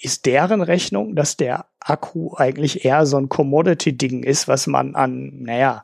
ist deren Rechnung, dass der Akku eigentlich eher so ein Commodity-Ding ist, was man an, naja,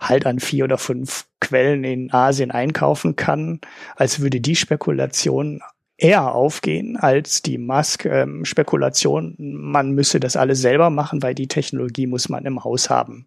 halt an vier oder fünf Quellen in Asien einkaufen kann, als würde die Spekulation eher aufgehen als die Musk-Spekulation. man müsse das alles selber machen, weil die Technologie muss man im Haus haben.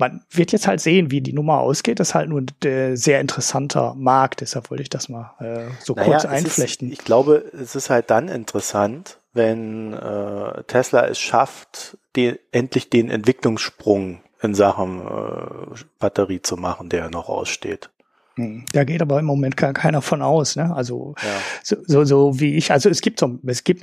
Man wird jetzt halt sehen, wie die Nummer ausgeht. Das ist halt nur ein sehr interessanter Markt. Deshalb wollte ich das mal äh, so naja, kurz einflechten. Ist, ich glaube, es ist halt dann interessant, wenn äh, Tesla es schafft, die, endlich den Entwicklungssprung in Sachen äh, Batterie zu machen, der noch aussteht. Hm. Da geht aber im Moment gar keiner von aus. Ne? Also ja. so, so, so wie ich, also es gibt so, es gibt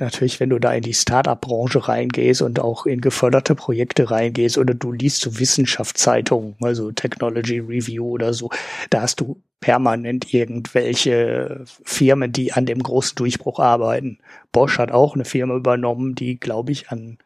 natürlich, wenn du da in die Startup-Branche reingehst und auch in geförderte Projekte reingehst oder du liest so Wissenschaftszeitungen, also Technology Review oder so, da hast du permanent irgendwelche Firmen, die an dem großen Durchbruch arbeiten. Bosch hat auch eine Firma übernommen, die, glaube ich, an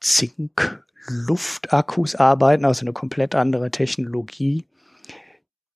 Zink Luftakkus arbeiten, also eine komplett andere Technologie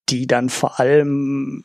die dann vor allem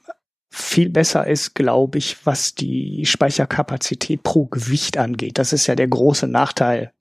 viel besser ist, glaube ich, was die Speicherkapazität pro Gewicht angeht. Das ist ja der große Nachteil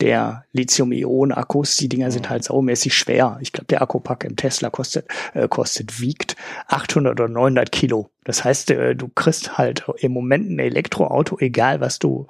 der Lithium-Ionen-Akkus. Die Dinger sind mhm. halt saumäßig schwer. Ich glaube, der Akkupack im Tesla kostet, äh, kostet, wiegt 800 oder 900 Kilo. Das heißt, äh, du kriegst halt im Moment ein Elektroauto, egal was du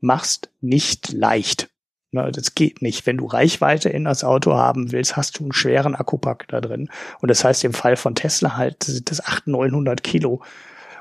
machst, nicht leicht. Ne, das geht nicht. Wenn du Reichweite in das Auto haben willst, hast du einen schweren Akkupack da drin. Und das heißt im Fall von Tesla halt sind das 800, 900 Kilo.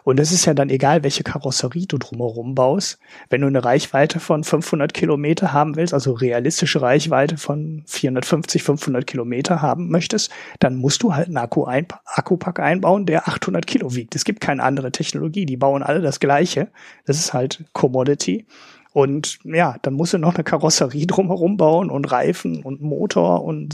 Und es ist ja dann egal, welche Karosserie du drumherum baust. Wenn du eine Reichweite von 500 Kilometer haben willst, also realistische Reichweite von 450, 500 Kilometer haben möchtest, dann musst du halt einen Akku ein, Akkupack einbauen, der 800 Kilo wiegt. Es gibt keine andere Technologie. Die bauen alle das Gleiche. Das ist halt Commodity. Und ja, dann musst du noch eine Karosserie drumherum bauen und Reifen und Motor und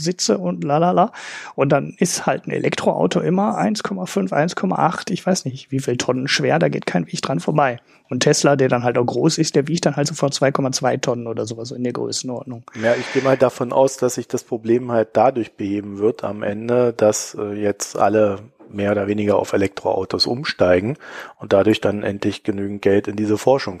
Sitze und lalala. Und dann ist halt ein Elektroauto immer 1,5, 1,8, ich weiß nicht, wie viel Tonnen schwer, da geht kein Weg dran vorbei. Und Tesla, der dann halt auch groß ist, der wiegt dann halt sofort 2,2 Tonnen oder sowas in der Größenordnung. Ja, ich gehe mal davon aus, dass sich das Problem halt dadurch beheben wird am Ende, dass äh, jetzt alle mehr oder weniger auf Elektroautos umsteigen und dadurch dann endlich genügend Geld in diese Forschung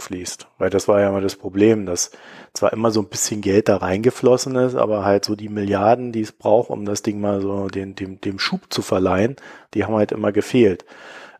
fließt. Weil das war ja immer das Problem, dass zwar immer so ein bisschen Geld da reingeflossen ist, aber halt so die Milliarden, die es braucht, um das Ding mal so den, dem, dem Schub zu verleihen, die haben halt immer gefehlt.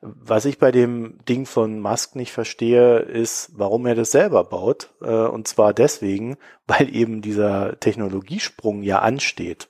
Was ich bei dem Ding von Musk nicht verstehe, ist, warum er das selber baut. Äh, und zwar deswegen, weil eben dieser Technologiesprung ja ansteht.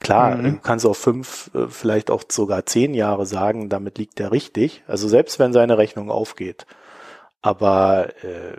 Klar, mhm. du kannst auch fünf, äh, vielleicht auch sogar zehn Jahre sagen, damit liegt er richtig. Also selbst wenn seine Rechnung aufgeht. Aber äh,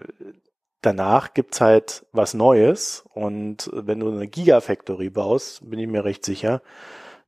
danach gibt's halt was Neues. Und wenn du eine Gigafactory baust, bin ich mir recht sicher,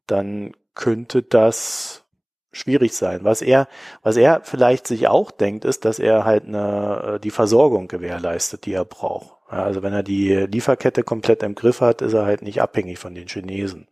dann könnte das schwierig sein. Was er, was er vielleicht sich auch denkt, ist, dass er halt eine, äh, die Versorgung gewährleistet, die er braucht. Also wenn er die Lieferkette komplett im Griff hat, ist er halt nicht abhängig von den Chinesen.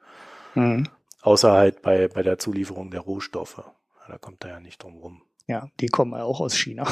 Mhm. Außer halt bei, bei der Zulieferung der Rohstoffe. Da kommt er ja nicht drum rum. Ja, die kommen ja auch aus China.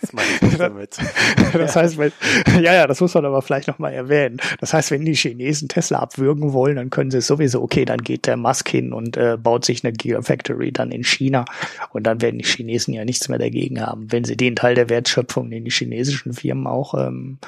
das meine ich damit. Das heißt, wenn, ja, ja, das muss man aber vielleicht nochmal erwähnen. Das heißt, wenn die Chinesen Tesla abwürgen wollen, dann können sie sowieso, okay, dann geht der Musk hin und äh, baut sich eine Gigafactory dann in China und dann werden die Chinesen ja nichts mehr dagegen haben, wenn sie den Teil der Wertschöpfung, den die chinesischen Firmen auch ähm,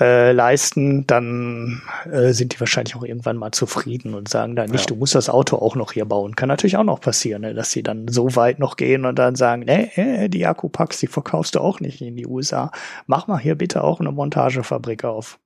äh, leisten, dann äh, sind die wahrscheinlich auch irgendwann mal zufrieden und sagen dann nicht, ja. du musst das Auto auch noch hier bauen. Kann natürlich auch noch passieren, ne, dass sie dann so weit noch gehen und dann sagen, nee, äh, die Akkupacks, die verkaufst du auch nicht in die USA. Mach mal hier bitte auch eine Montagefabrik auf.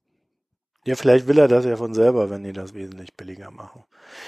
Ja, vielleicht will er das ja von selber, wenn die das wesentlich billiger machen.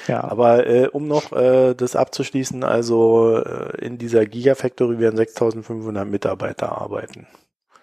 Ja. Aber äh, um noch äh, das abzuschließen, also äh, in dieser Gigafactory werden 6500 Mitarbeiter arbeiten.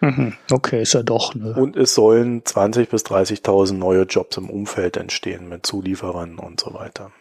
Mhm. Okay, ist ja doch. Ne? Und es sollen 20.000 bis 30.000 neue Jobs im Umfeld entstehen mit Zulieferern und so weiter.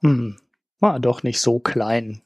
Mhm. War doch nicht so klein.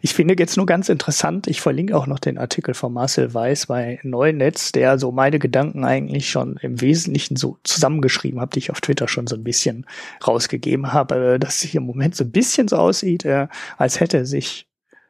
Ich finde jetzt nur ganz interessant, ich verlinke auch noch den Artikel von Marcel Weiß bei Neunetz, der so meine Gedanken eigentlich schon im Wesentlichen so zusammengeschrieben hat, die ich auf Twitter schon so ein bisschen rausgegeben habe, dass es hier im Moment so ein bisschen so aussieht, äh, als hätte sich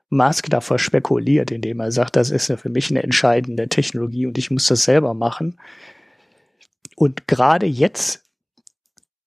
Musk davor spekuliert, indem er sagt, das ist ja für mich eine entscheidende Technologie und ich muss das selber machen. Und gerade jetzt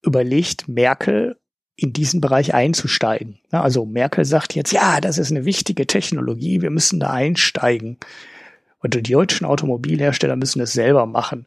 überlegt Merkel, in diesen Bereich einzusteigen. Also Merkel sagt jetzt, ja, das ist eine wichtige Technologie, wir müssen da einsteigen. Und die deutschen Automobilhersteller müssen es selber machen.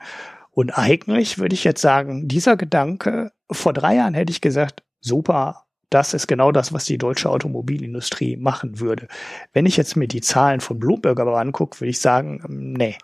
Und eigentlich würde ich jetzt sagen, dieser Gedanke, vor drei Jahren hätte ich gesagt, super, das ist genau das, was die deutsche Automobilindustrie machen würde. Wenn ich jetzt mir die Zahlen von Bloomberg aber angucke, würde ich sagen, ähm, nee.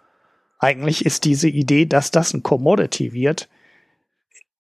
Eigentlich ist diese Idee, dass das ein Commodity wird,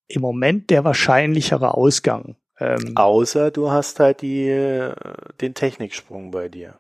im Moment der wahrscheinlichere Ausgang. Ähm, Außer du hast halt die, äh, den Techniksprung bei dir.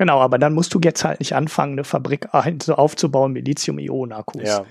Genau, aber dann musst du jetzt halt nicht anfangen, eine Fabrik so aufzubauen mit Lithium-Ionen-Akkus. Ja,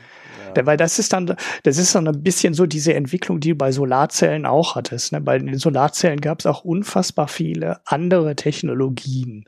ja. Weil das ist dann, das ist dann ein bisschen so diese Entwicklung, die du bei Solarzellen auch hattest. Ne? Bei den Solarzellen gab es auch unfassbar viele andere Technologien.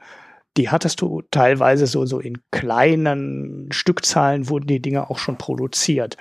Die hattest du teilweise so, so in kleinen Stückzahlen wurden die Dinge auch schon produziert.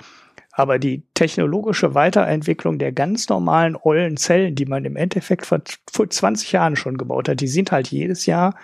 Aber die technologische Weiterentwicklung der ganz normalen ollen Zellen, die man im Endeffekt vor, vor 20 Jahren schon gebaut hat, die sind halt jedes Jahr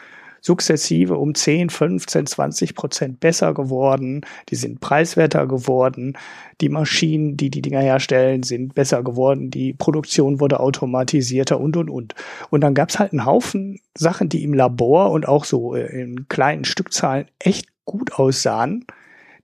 sukzessive um 10, 15, 20 Prozent besser geworden. Die sind preiswerter geworden. Die Maschinen, die die Dinger herstellen, sind besser geworden. Die Produktion wurde automatisierter und, und, und. Und dann gab es halt einen Haufen Sachen, die im Labor und auch so äh, in kleinen Stückzahlen echt gut aussahen,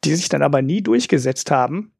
die sich dann aber nie durchgesetzt haben,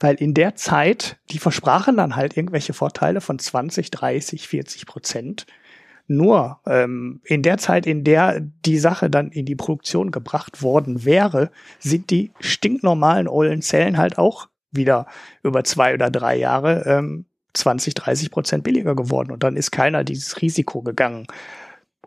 weil in der Zeit, die versprachen dann halt irgendwelche Vorteile von 20, 30, 40 Prozent. Nur ähm, in der Zeit, in der die Sache dann in die Produktion gebracht worden wäre, sind die stinknormalen ollen Zellen halt auch wieder über zwei oder drei Jahre ähm, 20, 30 Prozent billiger geworden. Und dann ist keiner dieses Risiko gegangen.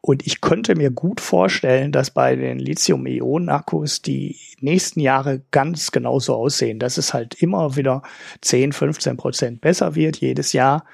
Und ich könnte mir gut vorstellen, dass bei den Lithium-Ionen-Akkus die nächsten Jahre ganz genauso aussehen, dass es halt immer wieder 10, 15 Prozent besser wird jedes Jahr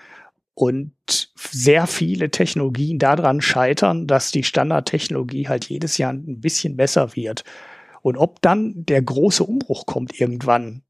und sehr viele Technologien daran scheitern, dass die Standardtechnologie halt jedes Jahr ein bisschen besser wird. Und ob dann der große Umbruch kommt irgendwann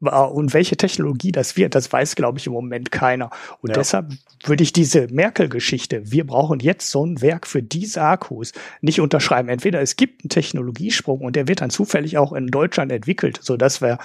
und welche Technologie das wird, das weiß, glaube ich, im Moment keiner. Und ja. deshalb würde ich diese Merkel-Geschichte, wir brauchen jetzt so ein Werk für diese Akkus, nicht unterschreiben. Entweder es gibt einen Technologiesprung und der wird dann zufällig auch in Deutschland entwickelt, so dass wir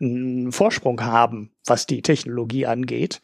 einen Vorsprung haben, was die Technologie angeht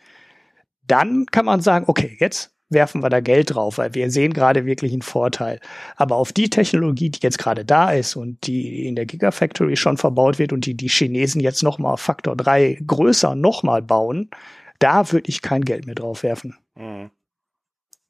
dann kann man sagen, okay, jetzt werfen wir da Geld drauf, weil wir sehen gerade wirklich einen Vorteil. Aber auf die Technologie, die jetzt gerade da ist und die in der Gigafactory schon verbaut wird und die die Chinesen jetzt noch mal Faktor drei größer noch mal bauen, da würde ich kein Geld mehr drauf werfen. Mhm.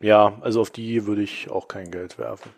Ja, also auf die würde ich auch kein Geld werfen.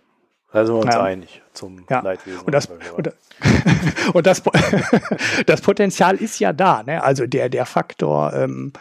Da sind wir uns Ja. einig zum Ja. Leidwesen. Und das, und, und das, das Potenzial ist ja da. Ne? Also der, der Faktor ähm,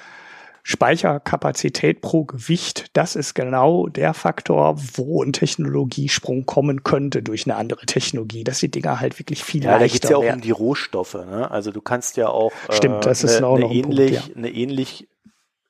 Speicherkapazität pro Gewicht, das ist genau der Faktor, wo ein Technologiesprung kommen könnte durch eine andere Technologie, dass die Dinger halt wirklich viel Ja, da leichter geht's ja auch werden. um die Rohstoffe. Ne? Also du kannst ja auch Stimmt, das ist eine, auch ein Punkt, ja. eine ähnlich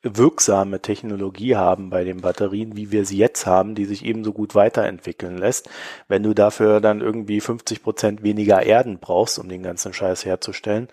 wirksame Technologie haben bei den Batterien, wie wir sie jetzt haben, die sich ebenso gut weiterentwickeln lässt. Wenn du dafür dann irgendwie 50 Prozent weniger Erden brauchst, um den ganzen Scheiß herzustellen,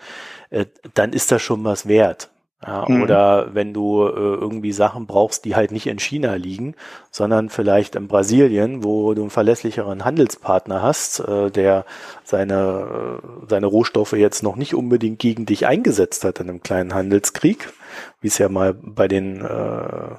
äh, dann ist das schon was wert. Ja, Mhm. Oder wenn du äh, irgendwie Sachen brauchst, die halt nicht in China liegen, sondern vielleicht in Brasilien, wo du einen verlässlicheren Handelspartner hast, äh, der seine, äh, seine Rohstoffe jetzt noch nicht unbedingt gegen dich eingesetzt hat in einem kleinen Handelskrieg, wie es ja mal bei den äh,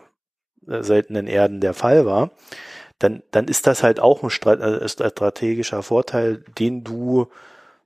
seltenen Erden der Fall war, dann, dann ist das halt auch ein äh, strategischer Vorteil, den du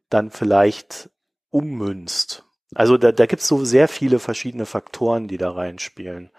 dann vielleicht ummünzt. Also da, da gibt es so sehr viele verschiedene Faktoren, die da reinspielen,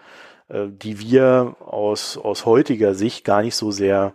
äh, die wir aus, aus heutiger Sicht gar nicht so sehr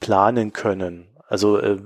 planen können. Also äh,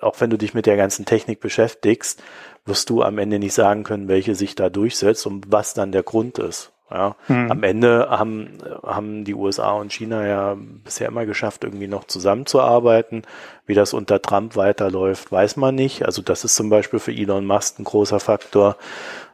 auch wenn du dich mit der ganzen Technik beschäftigst, wirst du am Ende nicht sagen können, welche sich da durchsetzt und was dann der Grund ist. Ja, Mhm. am Ende haben, haben die USA und China ja bisher immer geschafft, irgendwie noch zusammenzuarbeiten. Wie das unter Trump weiterläuft, weiß man nicht. Also das ist zum Beispiel für Elon Musk ein großer Faktor.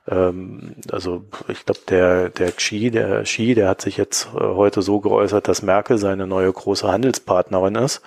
Ähm, also ich glaube, der, der Xi, der Xi, der hat sich jetzt äh, heute so geäußert, dass Merkel seine neue große Handelspartnerin ist.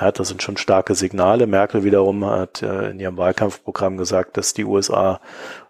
Ja, das sind schon starke Signale. Merkel wiederum hat äh, in ihrem Wahlkampfprogramm gesagt, dass die USA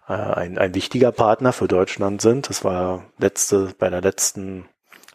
äh, ein, ein wichtiger Partner für Deutschland sind. Das war letzte, bei der letzten,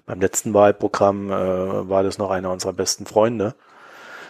beim letzten Wahlprogramm äh, war das noch einer unserer besten Freunde.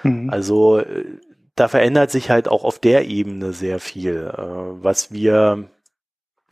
Mhm. Also äh, da verändert sich halt auch auf der Ebene sehr viel. Äh, was wir,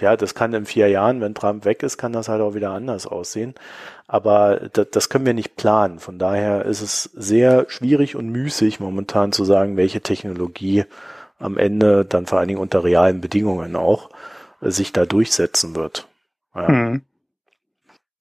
ja, das kann in vier Jahren, wenn Trump weg ist, kann das halt auch wieder anders aussehen. Aber das, können wir nicht planen. Von daher ist es sehr schwierig und müßig momentan zu sagen, welche Technologie am Ende dann vor allen Dingen unter realen Bedingungen auch äh, sich da durchsetzen wird. Ja. Mhm.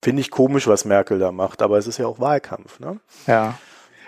Finde ich komisch, was Merkel da macht, aber es ist ja auch Wahlkampf. Ne? Ja.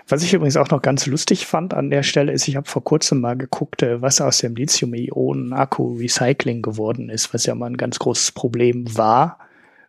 Was ich übrigens auch noch ganz lustig fand an der Stelle ist, ich habe vor kurzem mal geguckt, äh, was aus dem Lithium-Ionen-Akku-Recycling geworden ist, was ja mal ein ganz großes Problem war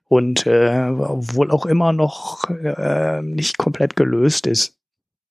und äh, wohl auch immer noch äh, nicht komplett gelöst ist.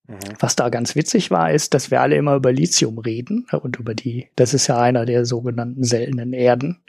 Mhm. Was da ganz witzig war, ist, dass wir alle immer über Lithium reden äh, und über die, das ist ja einer der sogenannten seltenen Erden.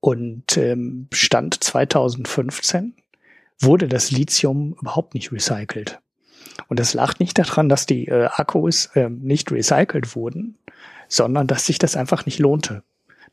Und ähm, Stand 2015 wurde das Lithium überhaupt nicht recycelt. Und das lag nicht daran, dass die äh, Akkus äh, nicht recycelt wurden, sondern dass sich das einfach nicht lohnte.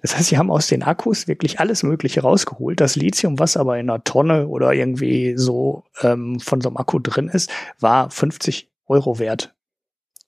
Das heißt, sie haben aus den Akkus wirklich alles Mögliche rausgeholt. Das Lithium, was aber in einer Tonne oder irgendwie so ähm, von so einem Akku drin ist, war 50 Euro wert.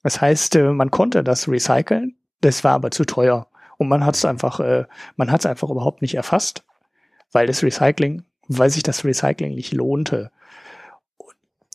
Das heißt, äh, man konnte das recyceln, das war aber zu teuer. Und man hat es einfach, äh, man hat es einfach überhaupt nicht erfasst, weil das Recycling, weil sich das Recycling nicht lohnte.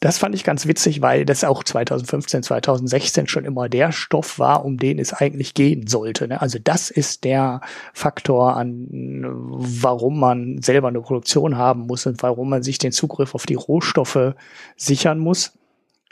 Das fand ich ganz witzig, weil das auch 2015, 2016 schon immer der Stoff war, um den es eigentlich gehen sollte. Ne? Also das ist der Faktor, an warum man selber eine Produktion haben muss und warum man sich den Zugriff auf die Rohstoffe sichern muss.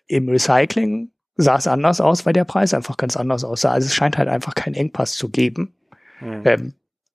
Im Recycling sah es anders aus, weil der Preis einfach ganz anders aussah. Also es scheint halt einfach keinen Engpass zu geben. Mhm. Ähm,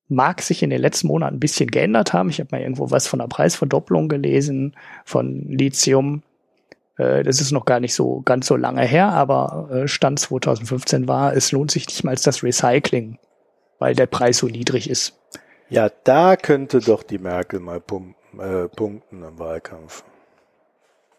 mag sich in den letzten Monaten ein bisschen geändert haben. Ich habe mal irgendwo was von der Preisverdopplung gelesen von Lithium. Äh, das ist noch gar nicht so ganz so lange her, aber äh, Stand 2015 war, es lohnt sich nicht mal das Recycling, weil der Preis so niedrig ist. Ja, da könnte doch die Merkel mal pumpen, äh, punkten im Wahlkampf.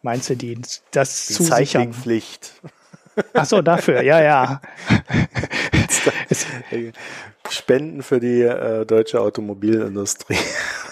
Meinst du, die das Die? Zeichlingpflicht. Ach so, dafür, ja, ja. Spenden für die äh, deutsche Automobilindustrie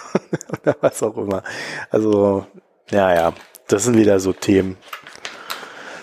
oder was auch immer. Also, ja, ja, das sind wieder so Themen.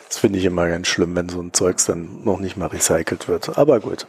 Das finde ich immer ganz schlimm, wenn so ein Zeugs dann noch nicht mal recycelt wird. Aber gut.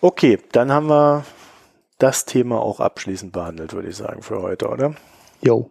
Okay, dann haben wir das Thema auch abschließend behandelt, würde ich sagen, für heute, oder? Jo.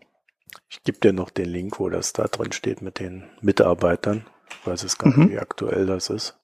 Ich gebe dir noch den Link, wo das da drin steht mit den Mitarbeitern. Ich weiß es gar Mhm. nicht, wie aktuell das ist.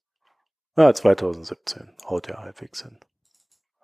Ja, 2017. Haut ja halbwegs hin.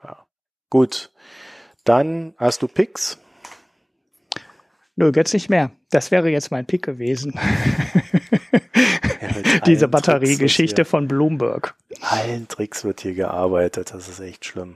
Ja. Gut. Dann hast du Picks. Nö, jetzt nicht mehr. Das wäre jetzt mein Pick gewesen. Ja, Diese Batteriegeschichte von Bloomberg. Allen Tricks wird hier gearbeitet. Das ist echt schlimm.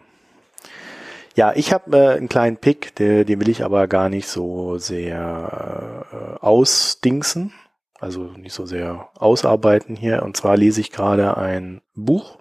Ja, ich habe äh, einen kleinen Pick, der, den will ich aber gar nicht so sehr äh, ausdingsen, also nicht so sehr ausarbeiten hier. Und zwar lese ich gerade ein Buch,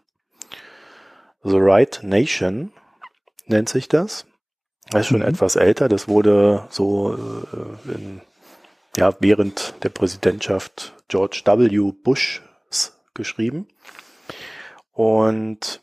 The Right Nation nennt sich das. Das ist schon mhm. etwas älter. Das wurde so äh, in, ja, während der Präsidentschaft George W. Bushs geschrieben. Und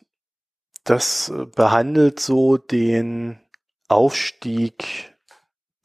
das behandelt so den Aufstieg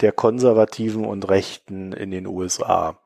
der Konservativen und Rechten in den USA.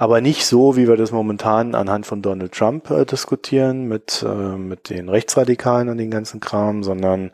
Aber nicht so, wie wir das momentan anhand von Donald Trump äh, diskutieren mit, äh, mit den Rechtsradikalen und den ganzen Kram, sondern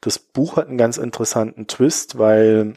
das Buch hat einen ganz interessanten Twist, weil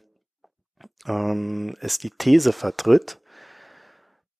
ähm, es die These vertritt,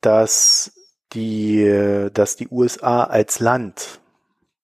dass die, dass die USA als Land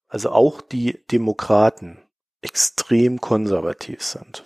also auch die Demokraten extrem konservativ sind.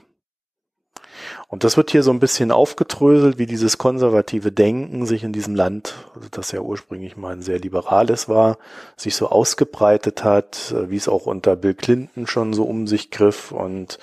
Und das wird hier so ein bisschen aufgedröselt, wie dieses konservative Denken sich in diesem Land, das ja ursprünglich mal ein sehr liberales war, sich so ausgebreitet hat, wie es auch unter Bill Clinton schon so um sich griff. Und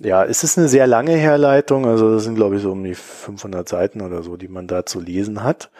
ja, es ist eine sehr lange Herleitung, also das sind glaube ich so um die 500 Seiten oder so, die man da zu lesen hat.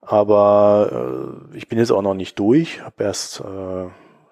Aber äh, ich bin jetzt auch noch nicht durch, habe erst äh,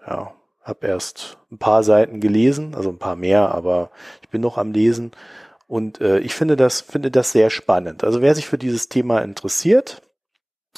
ja, habe erst ein paar Seiten gelesen, also ein paar mehr, aber ich bin noch am Lesen und äh, ich finde das finde das sehr spannend. Also wer sich für dieses Thema interessiert,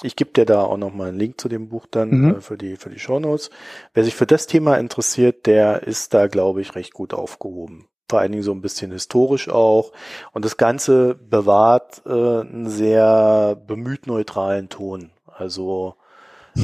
ich gebe dir da auch noch mal einen Link zu dem Buch dann mhm. äh, für die für die Shownotes. Wer sich für das Thema interessiert, der ist da glaube ich recht gut aufgehoben. Vor allen Dingen so ein bisschen historisch auch und das Ganze bewahrt äh, einen sehr bemüht neutralen Ton. Also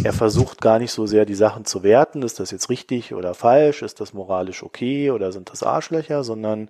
er versucht gar nicht so sehr die Sachen zu werten, ist das jetzt richtig oder falsch, ist das moralisch okay oder sind das Arschlöcher, sondern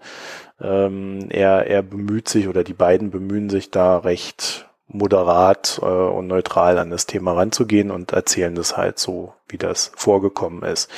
ähm, er, er bemüht sich oder die beiden bemühen sich da recht moderat äh, und neutral an das Thema ranzugehen und erzählen das halt so, wie das vorgekommen ist.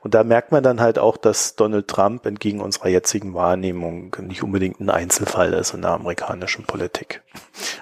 Und da merkt man dann halt auch, dass Donald Trump entgegen unserer jetzigen Wahrnehmung nicht unbedingt ein Einzelfall ist in der amerikanischen Politik.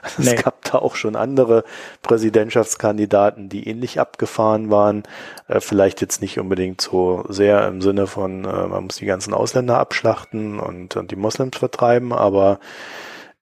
Also nee. Es gab da auch schon andere Präsidentschaftskandidaten, die ähnlich abgefahren waren. Äh, vielleicht jetzt nicht unbedingt so sehr im Sinne von, äh, man muss die ganzen Ausländer abschlachten und, und die Moslems vertreiben, aber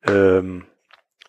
ähm,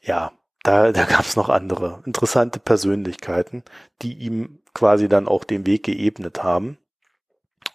ja, da, da gab es noch andere interessante Persönlichkeiten, die ihm quasi dann auch den Weg geebnet haben.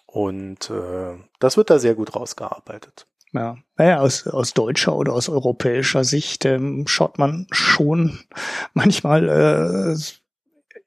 Und äh, das wird da sehr gut rausgearbeitet. Ja, naja, aus, aus deutscher oder aus europäischer Sicht ähm, schaut man schon manchmal äh,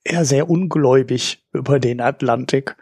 eher sehr ungläubig über den Atlantik.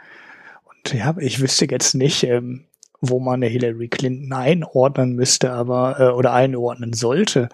Und ja, ich wüsste jetzt nicht, ähm, wo man eine Hillary Clinton einordnen müsste, aber äh, oder einordnen sollte.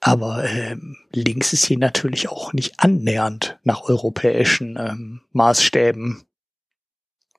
Aber ähm, links ist sie natürlich auch nicht annähernd nach europäischen ähm, Maßstäben.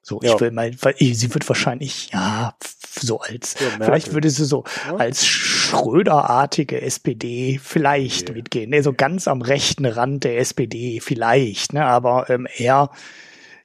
So, ja. ich will mal, weil sie wird wahrscheinlich, ja, so als, ja, vielleicht würde sie so ja. als Schröderartige SPD vielleicht okay. mitgehen. Ne, so ganz am rechten Rand der SPD vielleicht, ne, aber ähm, eher,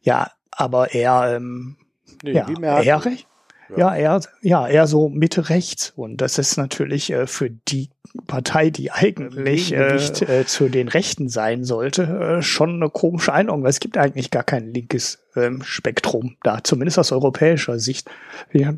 ja, aber eher, ähm, nee, ja, eher recht. Ja, eher, ja, eher so Mitte rechts. Und das ist natürlich äh, für die Partei, die eigentlich äh, nicht äh, zu den Rechten sein sollte, äh, schon eine komische Einordnung, weil es gibt eigentlich gar kein linkes ähm, Spektrum da, zumindest aus europäischer Sicht. Ja,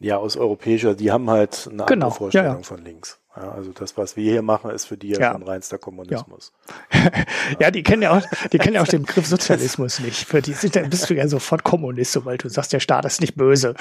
ja aus europäischer, die haben halt eine genau, andere Vorstellung ja, ja. von links. Ja, also das, was wir hier machen, ist für die ja, schon reinster Kommunismus. Ja. ja, die kennen ja auch, die kennen ja auch den Begriff Sozialismus nicht. Für die sind, dann bist du ja sofort Kommunist, sobald du sagst, der Staat ist nicht böse.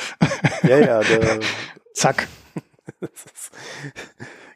Ja, ja. Der, Zack.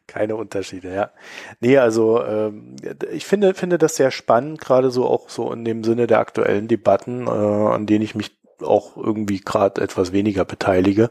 Keine Unterschiede, ja. Nee, also ähm, ich finde, finde das sehr spannend, gerade so auch so in dem Sinne der aktuellen Debatten, äh, an denen ich mich auch irgendwie gerade etwas weniger beteilige.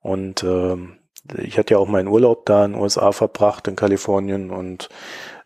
Und ähm, ich hatte ja auch meinen Urlaub da in den USA verbracht, in Kalifornien, und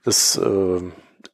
das äh,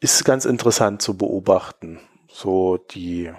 ist ganz interessant zu beobachten, so die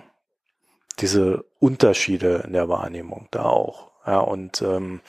diese Unterschiede in der Wahrnehmung da auch. Ja, und ähm,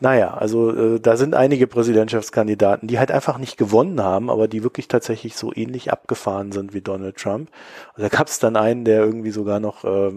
naja, also äh, da sind einige Präsidentschaftskandidaten, die halt einfach nicht gewonnen haben, aber die wirklich tatsächlich so ähnlich abgefahren sind wie Donald Trump. Also da gab es dann einen, der irgendwie sogar noch äh,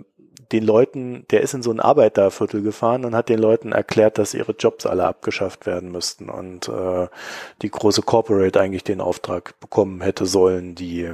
den Leuten, der ist in so ein Arbeiterviertel gefahren und hat den Leuten erklärt, dass ihre Jobs alle abgeschafft werden müssten und äh, die große Corporate eigentlich den Auftrag bekommen hätte sollen, die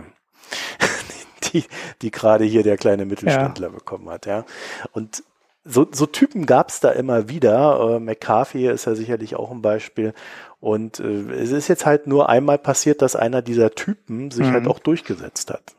die, die gerade hier der kleine Mittelständler ja. bekommen hat, ja. Und so, so Typen gab es da immer wieder. Äh, McCarthy ist ja sicherlich auch ein Beispiel. Und äh, es ist jetzt halt nur einmal passiert, dass einer dieser Typen sich halt mhm. halt auch durchgesetzt hat.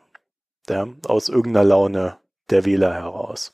Ja, aus irgendeiner Laune der Wähler heraus.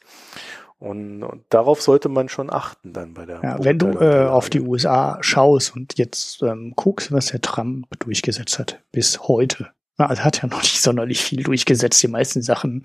Und, und darauf sollte man schon achten dann bei der. Ja, wenn du äh, auf die USA schaust und jetzt ähm, guckst, was der Trump durchgesetzt hat bis heute. Na, also hat ja noch nicht sonderlich viel durchgesetzt. Die meisten Sachen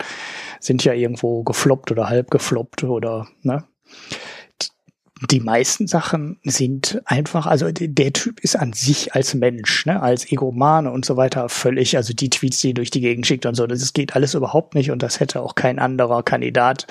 sind ja irgendwo gefloppt oder halb gefloppt oder ne die meisten Sachen sind einfach, also der Typ ist an sich als Mensch, ne, als Egomane und so weiter völlig, also die Tweets, die durch die Gegend schickt und so, das geht alles überhaupt nicht und das hätte auch kein anderer Kandidat,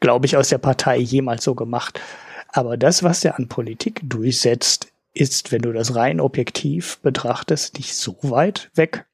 glaube ich, aus der Partei jemals so gemacht. Aber das, was er an Politik durchsetzt, ist, wenn du das rein objektiv betrachtest, nicht so weit weg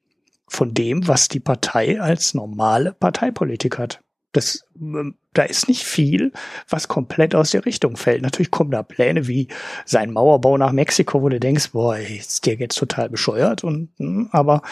von dem, was die Partei als normale Parteipolitik hat. Das, ähm, da ist nicht viel, was komplett aus der Richtung fällt. Natürlich kommen da Pläne wie sein Mauerbau nach Mexiko, wo du denkst, boah, ist der jetzt total bescheuert und, hm, aber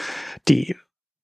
die,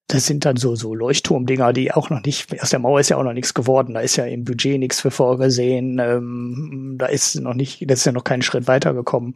das sind dann so, so Leuchtturmdinger, die auch noch nicht, aus der Mauer ist ja auch noch nichts geworden. Da ist ja im Budget nichts für vorgesehen. Ähm, da ist noch nicht, das ist ja noch keinen Schritt weitergekommen.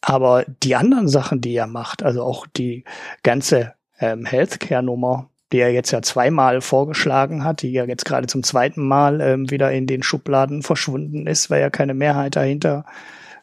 Aber die anderen Sachen, die er macht, also auch die ganze ähm, Healthcare-Nummer, die er jetzt ja zweimal vorgeschlagen hat, die ja jetzt gerade zum zweiten Mal ähm, wieder in den Schubladen verschwunden ist, weil er keine Mehrheit dahinter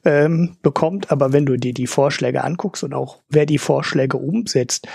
ähm, bekommt. Aber wenn du dir die Vorschläge anguckst und auch wer die Vorschläge umsetzt,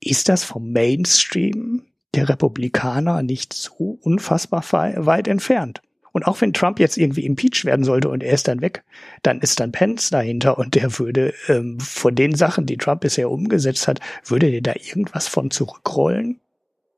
ist das vom Mainstream der Republikaner nicht so unfassbar weit entfernt. Und auch wenn Trump jetzt irgendwie impeached werden sollte und er ist dann weg, dann ist dann Pence dahinter und der würde ähm, von den Sachen, die Trump bisher umgesetzt hat, würde der da irgendwas von zurückrollen?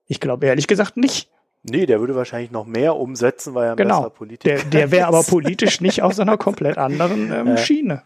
Ich glaube ehrlich gesagt nicht. Nee, der würde wahrscheinlich noch mehr umsetzen, weil er ein genau. besserer Politiker der, der wäre aber politisch nicht auf so einer komplett anderen ähm, äh. Schiene.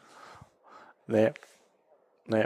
Nee. Nee.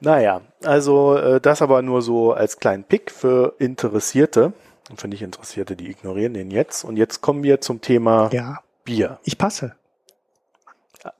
Naja, also äh, das aber nur so als kleinen Pick für Interessierte. Und für nicht Interessierte, die ignorieren den jetzt. Und jetzt kommen wir zum Thema ja. Bier. Ich passe.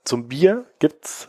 Zum Bier gibt's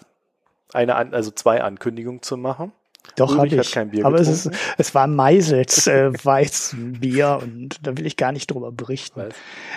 eine, also zwei Ankündigungen zu machen. Doch, habe ich. Kein Bier aber es, ist, es war Meisels äh, Weizenbier und da will ich gar nicht drüber berichten. Was?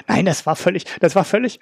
Nein, das war völlig, das war völlig,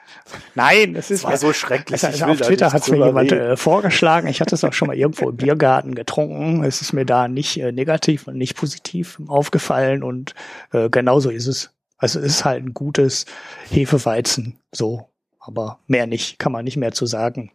nein, das ist. Das war so schrecklich. Also, auf Twitter hat es mir jemand äh, vorgeschlagen. Ich hatte es auch schon mal irgendwo im Biergarten getrunken. Es ist mir da nicht äh, negativ und nicht positiv aufgefallen und äh, genauso ist es. Also es ist halt ein gutes Hefeweizen, so. Aber mehr nicht, kann man nicht mehr zu sagen.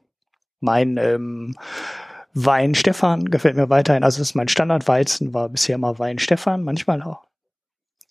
Mein ähm, Wein Stefan gefällt mir weiterhin. Also das ist mein Standardweizen, war bisher immer Wein Stefan, manchmal auch.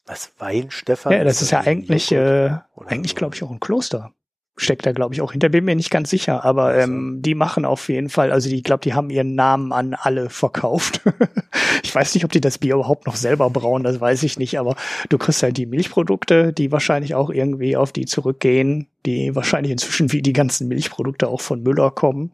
Was Wein Stefan? Ja, das ist, ist ja eigentlich, äh, eigentlich glaube ich auch ein Kloster. Steckt da, glaube ich, auch hinter. Bin mir nicht ganz sicher, aber ähm, die machen auf jeden Fall, also die, ich glaube, die haben ihren Namen an alle verkauft. ich weiß nicht, ob die das Bier überhaupt noch selber brauen, das weiß ich nicht, aber du kriegst halt die Milchprodukte, die wahrscheinlich auch irgendwie auf die zurückgehen, die wahrscheinlich inzwischen wie die ganzen Milchprodukte auch von Müller kommen.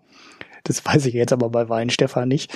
Das weiß ich jetzt aber bei Wein Stefan nicht.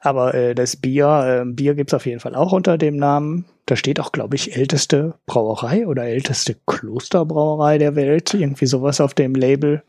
Aber äh, das Bier, äh, Bier gibt's auf jeden Fall auch unter dem Namen. Da steht auch, glaube ich, älteste Brauerei oder älteste Klosterbrauerei der Welt. Irgendwie sowas auf dem Label.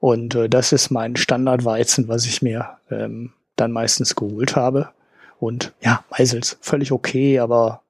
Und äh, das ist mein Standardweizen, was ich mir ähm, dann meistens geholt habe. Und ja, Meisels, völlig okay, aber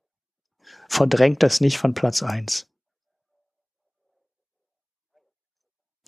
verdrängt das nicht von Platz eins.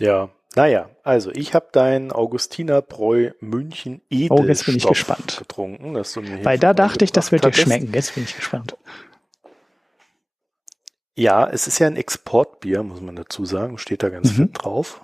Ja, naja, also ich habe dein Augustinerbräu München Edel oh, jetzt bin ich gespannt. getrunken. Dass du mir Weil da dachte ich, das wird dir schmecken. Jetzt bin ich gespannt. Ja, es ist ja ein Exportbier, muss man dazu sagen. Steht da ganz mhm. fit drauf.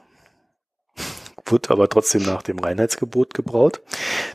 Wird aber trotzdem nach dem Reinheitsgebot gebraut.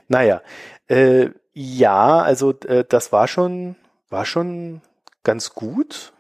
Naja, äh, ja, also äh, das war schon, war schon ganz gut.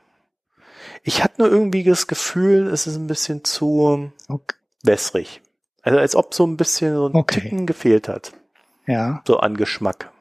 Ich hatte nur irgendwie das Gefühl, es ist ein bisschen zu, okay wässrig. Also als ob so ein bisschen so ein okay. Ticken gefehlt hat. Ja. So an Geschmack.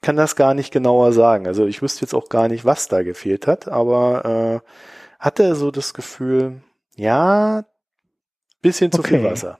Kann das gar nicht genauer sagen. Also ich wüsste jetzt auch gar nicht, was da gefehlt hat, aber äh, hatte so das Gefühl, ja, bisschen zu okay. viel Wasser.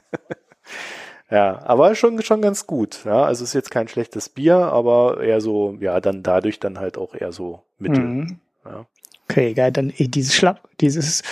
ja, aber schon, schon ganz gut. Ja, also ist jetzt kein schlechtes Bier, aber eher so, ja, dann dadurch dann halt auch eher so mittel. Mhm. Ja. Okay, geil, dann eh, dieses Schlapp, dieses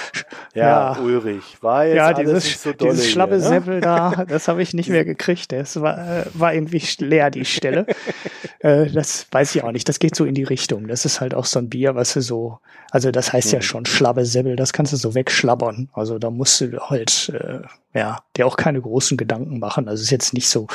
Ja, ja, Ulrich, war jetzt ja, alles dieses, nicht so dolle dieses schlappe hier, ne? Seppel da, das habe ich nicht mehr gekriegt. Das war, äh, war irgendwie leer, die Stelle. äh, das weiß ich auch nicht. Das geht so in die Richtung. Das ist halt auch so ein Bier, was du so, also das heißt ja Mhm. schon schlappe Seppel, das kannst du so wegschlabbern. Also da musst du halt, äh, ja, dir auch keine großen Gedanken machen. Also es ist jetzt nicht so,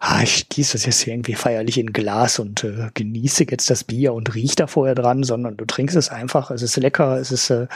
ah, ich gieße das jetzt hier irgendwie feierlich in ein Glas und äh, genieße jetzt das Bier und riech da vorher dran, sondern du trinkst es einfach, es ist lecker, es ist, äh,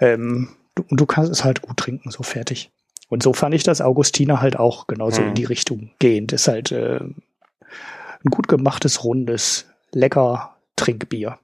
ähm, du, und du kannst es halt gut trinken, so fertig. Und so fand ich das Augustiner halt auch genauso Mhm. in die Richtung gehend. Ist halt äh, ein gut gemachtes, rundes, lecker Trinkbier.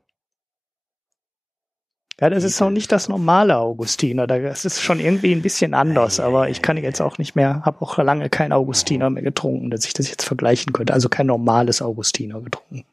Ja, das ist auch nicht das normale Augustiner. Das ist schon irgendwie ein bisschen anders, aber ich kann jetzt auch nicht mehr, habe auch lange kein Augustiner mehr getrunken, dass ich das jetzt vergleichen könnte. Also kein normales Augustiner getrunken.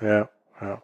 Ja, ja.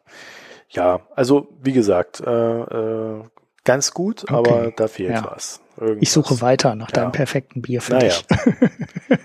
Ja, also wie gesagt, äh, äh, ganz gut, Okay. aber da fehlt Ja. was. Irgendwas. Ich suche weiter nach deinem Ja. perfekten Bier für Naja. dich.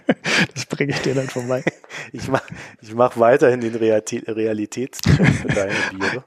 das bringe ich dir dann vorbei. Ich mach, ich mach weiterhin den Realität, Realitätscheck für deine Biere.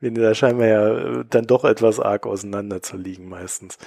Da scheinen wir ja äh, dann doch etwas arg auseinander zu liegen meistens.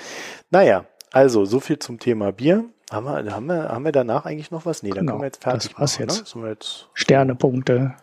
Naja, also so viel zum Thema Bier. Haben wir, haben wir, haben wir danach eigentlich noch was? Nee, dann Genau, können wir jetzt fertig das war's machen, jetzt. Ne? Jetzt Sternepunkte,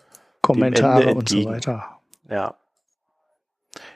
Kommentare und so weiter. Ja.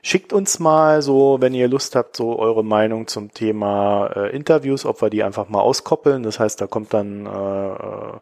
Schickt uns mal so, wenn ihr Lust habt, so eure Meinung zum Thema äh, Interviews, ob wir die einfach mal auskoppeln. Das heißt, da kommt dann äh, äh,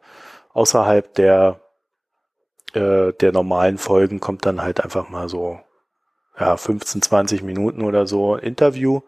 außerhalb der äh, der normalen Folgen kommt dann halt einfach mal so ja 15, 20 Minuten oder so Interview.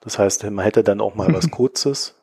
Das heißt, man hätte dann auch mal was Kurzes.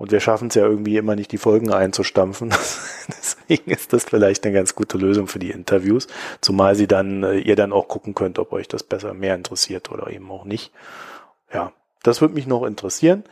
Und wir schaffen es ja irgendwie immer nicht, die Folgen einzustampfen. Deswegen ist das vielleicht eine ganz gute Lösung für die Interviews. Zumal sie dann, äh, ihr dann auch gucken könnt, ob euch das besser mehr interessiert oder eben auch nicht. Ja, das würde mich noch interessieren.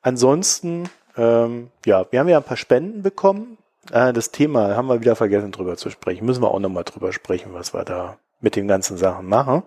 Ansonsten, ähm, ja, wir haben ja ein paar Spenden bekommen. Äh, das Thema haben wir wieder vergessen drüber zu sprechen. Müssen wir auch nochmal drüber sprechen, was wir da mit den ganzen Sachen machen.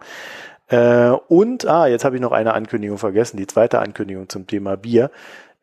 Äh, und, ah, jetzt habe ich noch eine Ankündigung vergessen, die zweite Ankündigung zum Thema Bier.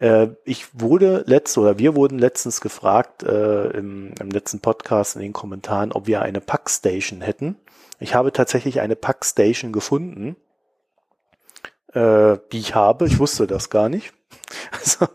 Äh, ich wurde letzt oder wir wurden letztens gefragt äh, im, im letzten Podcast in den Kommentaren, ob wir eine Packstation hätten. Ich habe tatsächlich eine Packstation gefunden, äh, die ich habe. Ich wusste das gar nicht. Also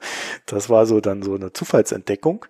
das war so dann so eine Zufallsentdeckung.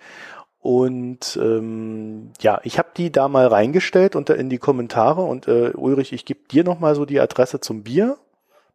Und ähm, ja, ich habe die da mal reingestellt unter in die Kommentare und äh, Ulrich, ich gebe dir noch mal so die Adresse zum Bier.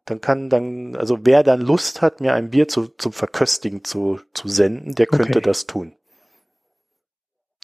Dann kann dann, also wer dann Lust hat, mir ein Bier zu, zum Verköstigen zu, zu senden, der könnte Okay. das tun.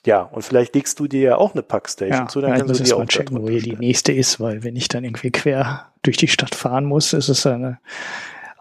Ja, und vielleicht legst du dir ja auch eine Packstation Ja, zu, dann kannst muss du die auch mal checken, wo hier die nächste ist, weil wenn ich dann irgendwie quer durch die Stadt fahren muss, ist es eine,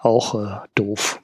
auch äh, doof.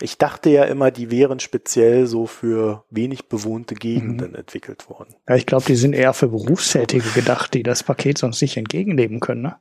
Ich dachte ja immer, die wären speziell so für wenig bewohnte Mhm. Gegenden entwickelt worden. Ja, ich glaube, die sind eher für Berufstätige gedacht, die das Paket sonst nicht entgegennehmen können. Ne?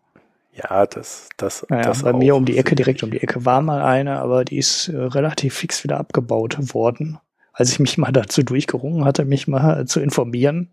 Ja, das, das, Naja, das bei mir um die Ecke, direkt um die Ecke war mal eine, aber die ist äh, relativ fix wieder abgebaut worden. Als ich mich mal dazu durchgerungen hatte, mich mal äh, zu informieren,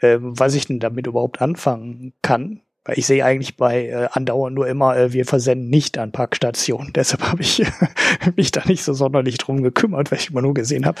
äh, was ich denn damit überhaupt anfangen kann. Weil ich sehe eigentlich bei äh, andauernd nur immer, äh, wir versenden nicht an Parkstationen. Deshalb habe ich mich da nicht so sonderlich drum gekümmert, weil ich immer nur gesehen habe.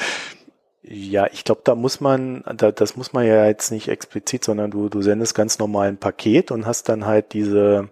Ja, ich glaube, da muss man, da, das muss man ja jetzt nicht explizit, sondern du, du sendest ganz normal ein Paket und hast dann halt diese,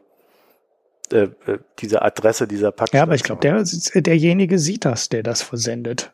äh, äh, diese Adresse dieser Packstation. Ja, aber ich glaube, der, derjenige sieht das, der das versendet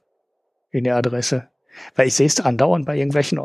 in der Adresse. Weil ich sehe es andauernd bei irgendwelchen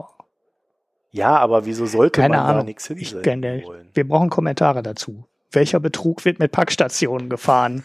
Ja, aber wieso sollte Keine man da Ahnung. nichts Ich hinsenden wollen? wir brauchen Kommentare dazu. Welcher Betrug wird mit Packstationen gefahren?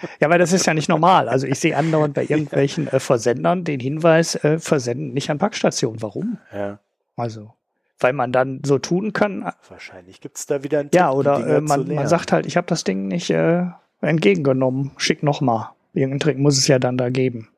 Ja, weil das ist ja nicht normal. Also ich sehe andauernd bei irgendwelchen äh, Versendern den Hinweis, äh, versenden nicht an Packstationen. Warum? Ja, Also, weil man dann so tun kann, äh, wahrscheinlich gibt's da wieder einen ja, Tipp, die oder äh, man, man sagt halt, ich habe das Ding nicht äh, entgegengenommen, schick noch mal. Irgendeinen Trick muss es ja dann da geben.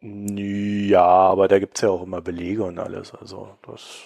Ja, aber da gibt's ja auch immer Belege und alles. Also das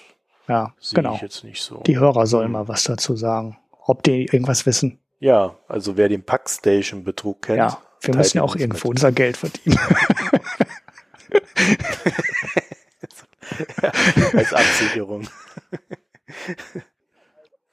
Ja, sehe genau. ich jetzt nicht so. Die Hörer sollen Hm. mal was dazu sagen. Ob die irgendwas wissen. Ja, also wer den Packstation-Betrug kennt. Ja, wir müssen ja auch irgendwo mit. unser Geld verdienen. als Absicherung.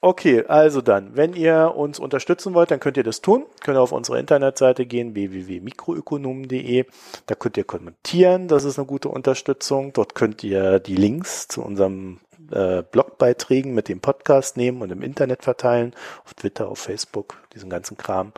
Okay, also dann, wenn ihr uns unterstützen wollt, dann könnt ihr das tun. Könnt ihr auf unsere Internetseite gehen, www.mikroökonomen.de. Da könnt ihr kommentieren, das ist eine gute Unterstützung. Dort könnt ihr die Links zu unserem äh, Blogbeiträgen mit dem Podcast nehmen und im Internet verteilen, auf Twitter, auf Facebook, diesen ganzen Kram.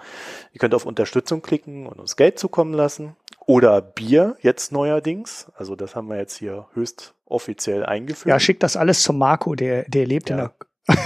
Ihr könnt auf Unterstützung klicken und uns Geld zukommen lassen. Oder Bier, jetzt neuerdings. Also das haben wir jetzt hier höchst offiziell eingeführt. Ja, schickt das alles zum Marco, der, der lebt ja. in der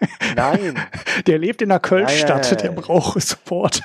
Nein. Der lebt in der Kölnstadt, der braucht Support.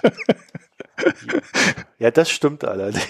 Ja, das stimmt allerdings.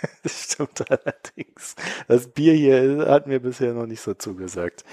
Das stimmt allerdings. Das Bier hier hat mir bisher noch nicht so zugesagt.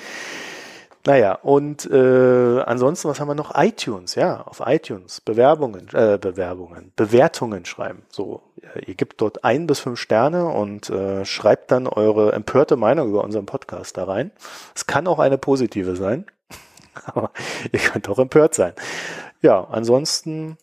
Naja, und äh, ansonsten, was haben wir noch? iTunes, ja, auf iTunes. Bewerbungen, äh, Bewerbungen, Bewertungen schreiben. So, ihr gebt dort ein bis fünf Sterne und äh, schreibt dann eure empörte Meinung über unseren Podcast da rein. Es kann auch eine positive sein, aber ihr könnt auch empört sein. Ja, ansonsten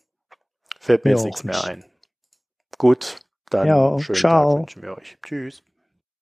fällt mir, mir jetzt nichts mehr ein. Gut, dann ja, schönen ciao. Tag wünschen wir euch. Tschüss.